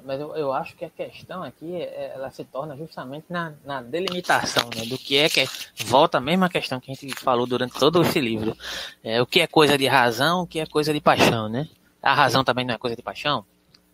mas eu, eu acho que a questão aqui é, ela se torna justamente na, na delimitação né, do que é que é, volta a mesma questão que a gente falou durante todo esse livro é, o que é coisa de razão o que é coisa de paixão né a razão também não é coisa de paixão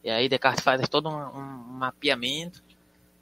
e aí Descartes faz todo um, um mapeamento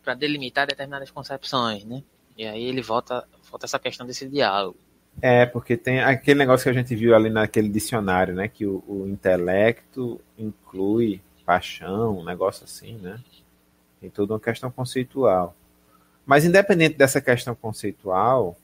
para delimitar determinadas concepções né e aí ele volta volta essa questão desse diálogo é, porque tem aquele negócio que a gente viu ali naquele dicionário, né? Que o, o intelecto inclui paixão, um negócio assim, né? Tem toda uma questão conceitual. Mas independente dessa questão conceitual,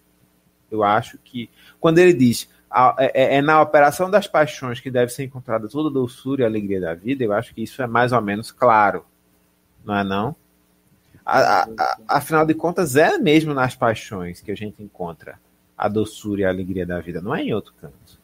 eu acho que quando ele diz é, é, é, na operação das paixões que deve ser encontrada toda a doçura e alegria da vida, eu acho que isso é mais ou menos claro, não é não? A, a, afinal de contas, é mesmo nas paixões que a gente encontra a doçura e a alegria da vida, não é em outro canto.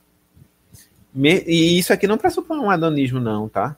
Me, e isso aqui não pressupõe um adonismo, não, tá?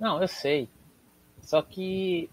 Não, eu sei. Só que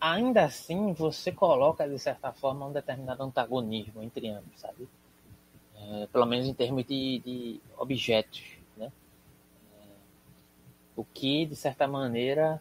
ainda assim você coloca de certa forma um determinado antagonismo entre ambos, sabe? É, pelo menos em termos de, de objetos, né? É, o que de certa maneira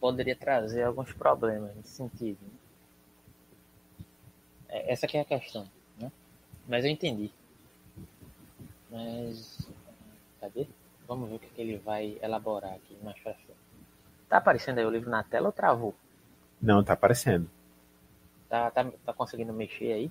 poderia trazer alguns problemas nesse sentido. Né? É, essa que é a questão, né? Mas eu entendi. Mas cadê? Vamos ver o que, que ele vai elaborar aqui mais pra frente. Tá aparecendo aí o livro na tela ou travou? Não, tá aparecendo. Tá, tá, tá conseguindo mexer aí?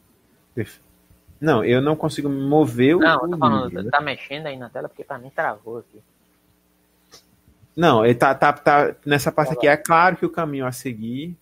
Não, eu não consigo mover o. Não, eu tô falando, livro. tá mexendo aí na tela porque pra mim travou aqui. Não, ele tá, tá, tá nessa parte aqui. É claro que o caminho a seguir.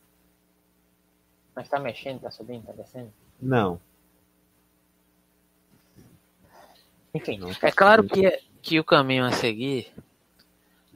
Mas tá mexendo, tá subindo, tá descendo? Não. Enfim, não, tá é claro que é, que o caminho a seguir,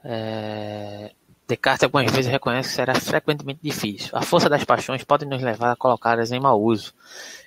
é, Descartes algumas vezes reconhece que será frequentemente difícil. A força das paixões pode nos levar a colocá-las em mau uso,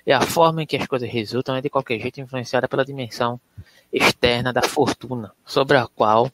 e a forma em que as coisas resultam é de qualquer jeito influenciada pela dimensão externa da fortuna, sobre a qual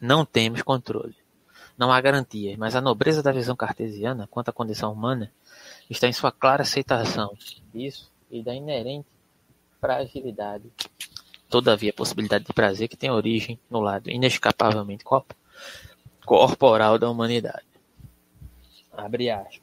não temos controle. Não há garantias, mas a nobreza da visão cartesiana quanto à condição humana está em sua clara aceitação disso e da inerente fragilidade Todavia, a possibilidade de prazer que tem origem no lado inescapavelmente corporal da humanidade. Abre aspas.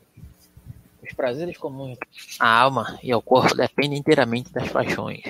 Os prazeres comuns à alma e ao corpo dependem inteiramente das paixões.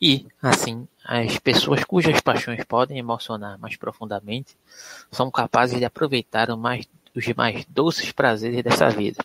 E, assim, as pessoas cujas paixões podem emocionar mais profundamente são capazes de aproveitar o mais, os mais doces prazeres dessa vida.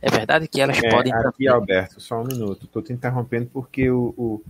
É verdade que elas é, podem. Aqui. Alberto, só um minuto. Estou te interrompendo porque o, o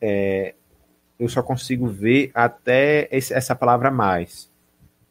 é, eu só consigo ver até esse, essa palavra mais.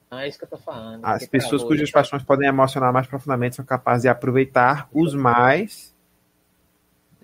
Ah, é isso que eu tô falando. As pessoas cujas paixões podem emocionar mais profundamente são capazes de aproveitar os mais.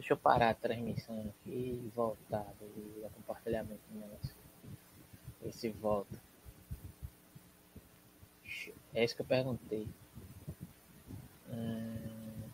Deixa eu parar a transmissão aqui e voltar do compartilhamento do negócio. Ver se volta. É isso que eu perguntei. Hum...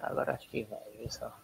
Agora acho que vai, viu só.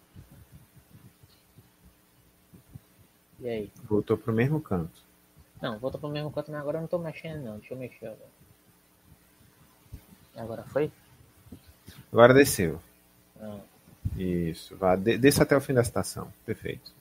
E aí? Voltou pro mesmo canto. Não, voltou pro mesmo canto, mas agora eu não tô mexendo não. Deixa eu mexer agora. Agora foi? Agora desceu. Não. Isso. Vá, de, desça até o fim da citação. Perfeito.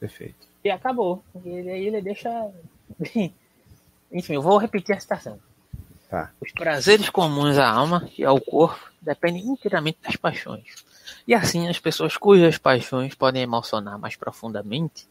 Perfeito. E acabou. E aí ele deixa. Enfim, eu vou repetir a citação. Tá. Os prazeres comuns à alma e ao corpo dependem inteiramente das paixões. E assim, as pessoas cujas paixões podem emocionar mais profundamente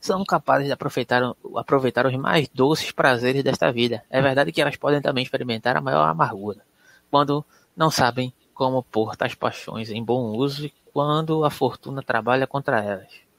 são capazes de aproveitar, aproveitar os mais doces prazeres desta vida. É verdade que elas podem também experimentar a maior amargura, quando não sabem como pôr tais paixões em bom uso e quando a fortuna trabalha contra elas.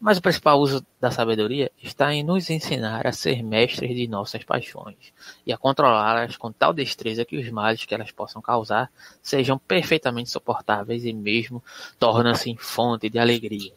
Mas o principal uso da sabedoria está em nos ensinar a ser mestres de nossas paixões e a controlá-las com tal destreza que os males que elas possam causar sejam perfeitamente suportáveis e mesmo tornam-se fonte de alegria.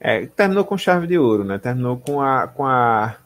É, terminou com chave de ouro, né? Terminou com a, com a,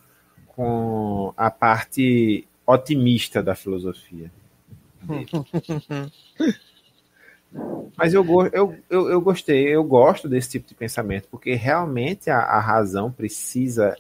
com a parte otimista da filosofia. Mas eu, eu, eu, eu gostei, eu gosto desse tipo de pensamento, porque realmente a, a razão precisa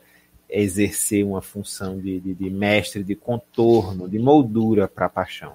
exercer uma função de, de, de mestre, de contorno, de moldura para a paixão.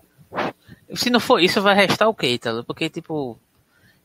Se não for isso, vai restar o quê, Ítalo? Porque, tipo,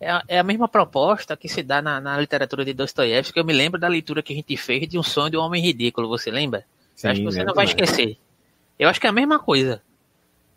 é, é a mesma proposta que se dá na, na literatura de Dostoiévski, eu me lembro da leitura que a gente fez de Um Sonho de um Homem Ridículo, você lembra? Sim, acho que você não vai esquecer. Eu acho que é a mesma coisa.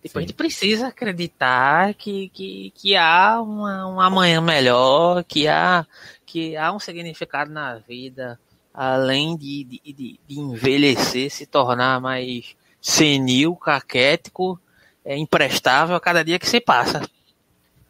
Tipo, a gente precisa acreditar que, que, que há uma, um amanhã melhor, que há, que há um significado na vida, além de, de, de, de envelhecer, se tornar mais senil, caquético, é, imprestável a cada dia que se passa.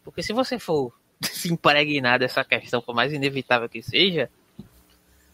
Porque se você for se impregnar dessa questão, por mais inevitável que seja,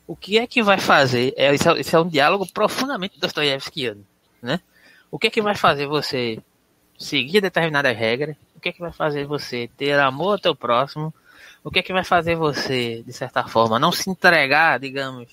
o que é que vai fazer? É, isso, é, isso é um diálogo profundamente dostoiévskiano, né? O que é que vai fazer você seguir determinadas regras? O que é que vai fazer você ter amor ao teu próximo? O que é que vai fazer você, de certa forma, não se entregar, digamos,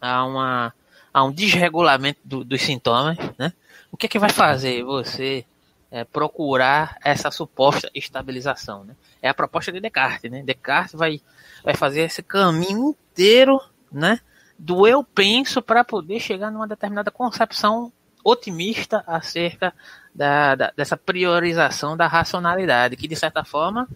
a uma a um desregulamento do, dos sintomas, né? O que é que vai fazer você é, procurar essa suposta estabilização. Né? É a proposta de Descartes. Né? Descartes vai, vai fazer esse caminho inteiro né, do eu penso para poder chegar numa determinada concepção otimista acerca da, da, dessa priorização da racionalidade, que de certa forma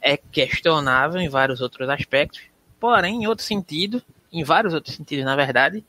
é questionável em vários outros aspectos, porém, em outro sentido, em vários outros sentidos, na verdade,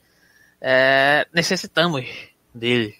é, necessitamos dele.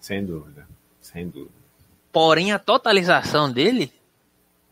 Sem dúvida, sem dúvida. Porém, a totalização dele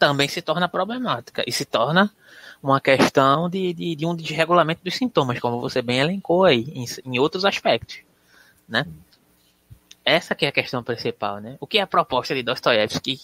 também se torna problemática e se torna uma questão de, de, de um desregulamento dos sintomas, como você bem elencou aí, em, em, outros aspectos, né? Essa que é a questão principal, né? O que é a proposta de Dostoiévski,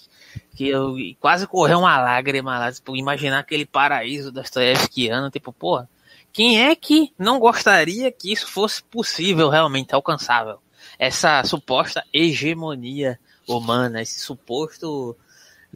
que, eu quase correu uma lágrima lá, tipo, imaginar aquele paraíso dostoiévskiano, tipo, porra, quem é que não gostaria que isso fosse possível, realmente alcançável? Essa suposta hegemonia humana, esse suposto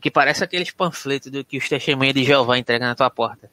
que parece aqueles panfletos do que os testemunhas de Jeová entregam na tua porta.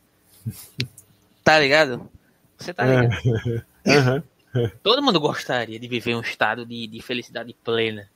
Tá ligado? Você tá ligado? Uhum. Todo mundo gostaria de viver um estado de, de felicidade plena.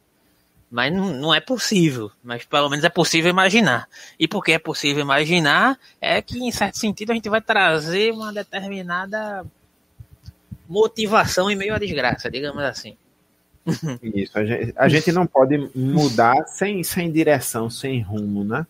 Mas não, não, é possível. Mas pelo menos é possível imaginar. E porque é possível imaginar, é que em certo sentido a gente vai trazer uma determinada motivação em meio à desgraça, digamos assim. Isso, a gente, a gente, não pode mudar sem, sem direção, sem rumo, né?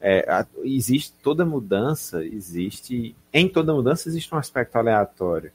É, a, existe toda mudança, existe. Em toda mudança existe um aspecto aleatório.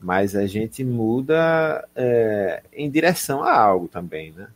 Mas a gente muda é, em direção a algo também, né?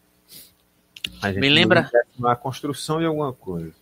A gente Me lembra. A construção de alguma coisa.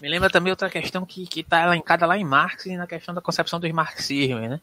Me lembra também outra questão que está elencada lá em Marx e na questão da concepção dos marxismos, né?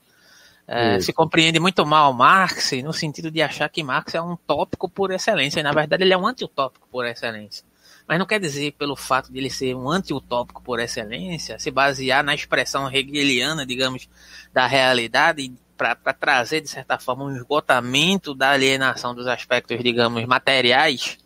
É, se compreende muito mal Marx no sentido de achar que Marx é um tópico por excelência, e na verdade ele é um antiutópico por excelência. Mas não quer dizer, pelo fato de ele ser um antiutópico por excelência, se basear na expressão hegeliana, digamos, da realidade, para trazer, de certa forma, um esgotamento da alienação dos aspectos, digamos, materiais,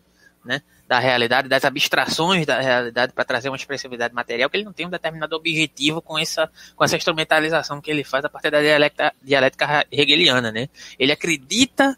né? Da realidade, das abstrações da realidade para trazer uma expressividade material, que ele não tem um determinado objetivo com essa, com essa instrumentalização que ele faz a partir da dialética, dialética hegeliana, né? Ele acredita,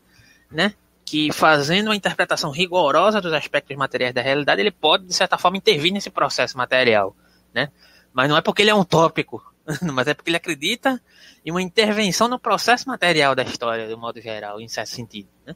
né, que fazendo uma interpretação rigorosa dos aspectos materiais da realidade, ele pode, de certa forma, intervir nesse processo material, né? Mas não é porque ele é um tópico, mas é porque ele acredita em uma intervenção no processo material da história, de modo geral, em certo sentido, né?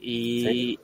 E,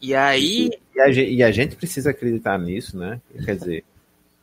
e aí... E a, e a, gente precisa acreditar nisso, né? Quer dizer,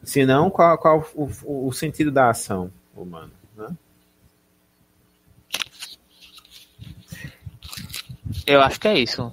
senão qual, qual o, o sentido da ação humana, né? Eu acho que é isso.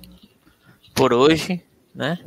Por hoje, né?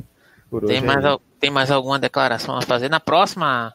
Por hoje tem, mais, é tem mais alguma declaração a fazer? Na próxima.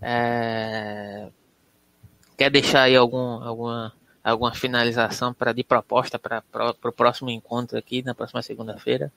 É... Quer deixar aí algum, alguma, alguma finalização para de proposta para o próximo encontro aqui, na próxima segunda-feira?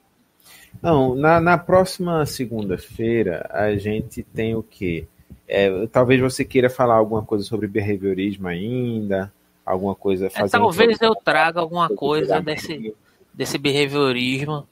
Não, na, na próxima segunda-feira a gente tem o quê? É, talvez você queira falar alguma coisa sobre behaviorismo ainda, alguma coisa é, Talvez eu traga alguma coisa desse, desse behaviorismo,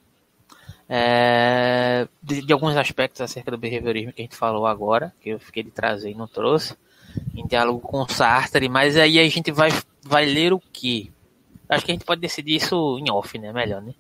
é, de, de, alguns aspectos acerca do behaviorismo que a gente falou agora, que eu fiquei de trazer e não trouxe, em diálogo com Sartre, mas aí a gente vai, vai ler o que? Acho que a gente pode decidir isso em off, né? Melhor, né?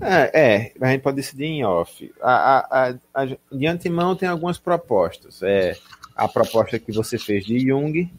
É, é a gente pode decidir em off. A, a, a, de antemão tem algumas propostas. É a proposta que você fez de Jung,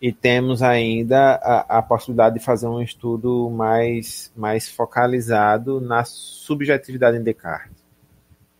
e temos ainda a, a, possibilidade de fazer um estudo mais, mais focalizado na subjetividade em Descartes,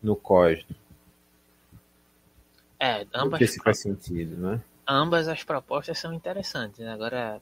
no código. É, ambas. Não se faz sentido, né? Ambas as propostas são interessantes. Né? Agora,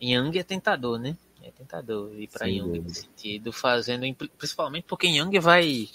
Young é tentador, né? É tentador ir para Young nesse sentido, fazendo principalmente porque Young vai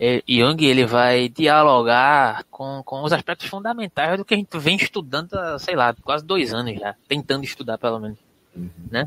é, Jung ele vai dialogar com, com os aspectos fundamentais do que a gente vem estudando há, sei lá, quase dois anos já, tentando estudar pelo menos, uhum. né?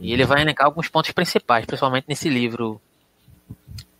E ele vai elencar alguns pontos principais, principalmente nesse livro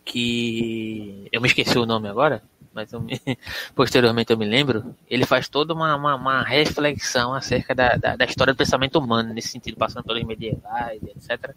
que eu me esqueci o nome agora, mas me, posteriormente eu me lembro. Ele faz toda uma, uma, uma reflexão acerca da, da, da, história do pensamento humano, nesse sentido, passando pelos medievais, etc.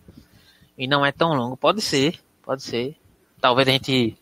E não é tão longo, pode ser, pode ser. Talvez a gente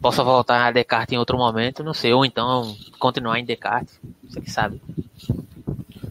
possa voltar a Descartes em outro momento, não sei, ou então continuar em Descartes, você que sabe.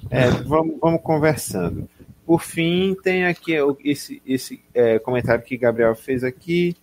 É, vamos, vamos conversando. Por fim, tem aqui esse, esse é, comentário que Gabriel fez aqui,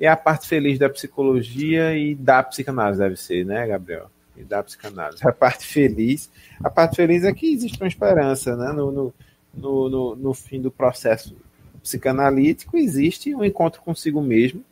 é a parte feliz da psicologia e da psicanálise, deve ser, né, Gabriel? E da psicanálise. A parte feliz, a parte feliz é que existe uma esperança, né? No, no, no, no, fim do processo psicanalítico existe um encontro consigo mesmo,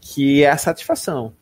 que é a satisfação.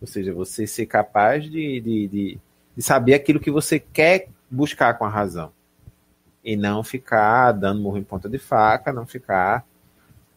Ou seja, você ser capaz de, de, de, de saber aquilo que você quer buscar com a razão. E não ficar dando murro em ponta de faca, não ficar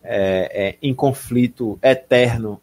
é, é, em conflito eterno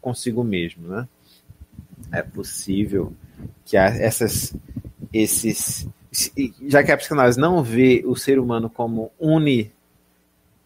consigo mesmo. Né? É possível que essas, esses. Já que a psicanálise não vê o ser humano como uni,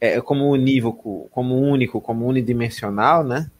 é, como unívoco, como único, como unidimensional, né?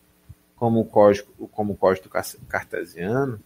como o código, como o código cartesiano,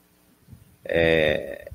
é,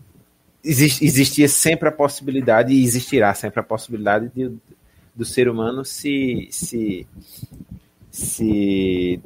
exist, existia sempre a possibilidade, e existirá sempre a possibilidade de, do ser humano se, se, se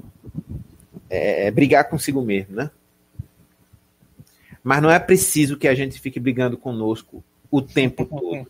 é, brigar consigo mesmo, né? Mas não é preciso que a gente fique brigando conosco o tempo todo.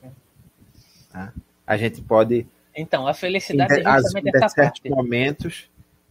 Tá? A gente pode. Então, a felicidade em, é justamente essa certos parte. momentos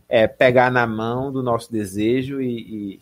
é, pegar na mão do nosso desejo e, e,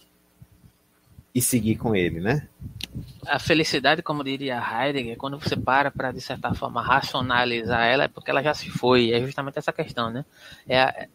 e, seguir com ele, né? A felicidade, como diria Heidegger, quando você para para, de certa forma, racionalizar ela, é porque ela já se foi. É justamente essa questão, né? É,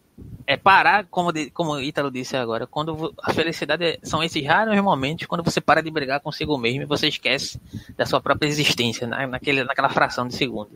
é parar, como, como o Ítalo disse agora, quando a felicidade é, são esses raros momentos quando você para de brigar consigo mesmo e você esquece da sua própria existência, na, naquele, naquela fração de segundo.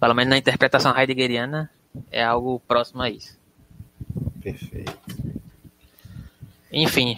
Pelo menos na interpretação heideggeriana, é algo próximo a isso. Perfeito. Enfim,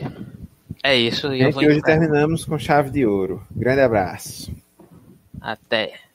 é isso. E hoje terminamos com chave de ouro. Grande abraço. Até.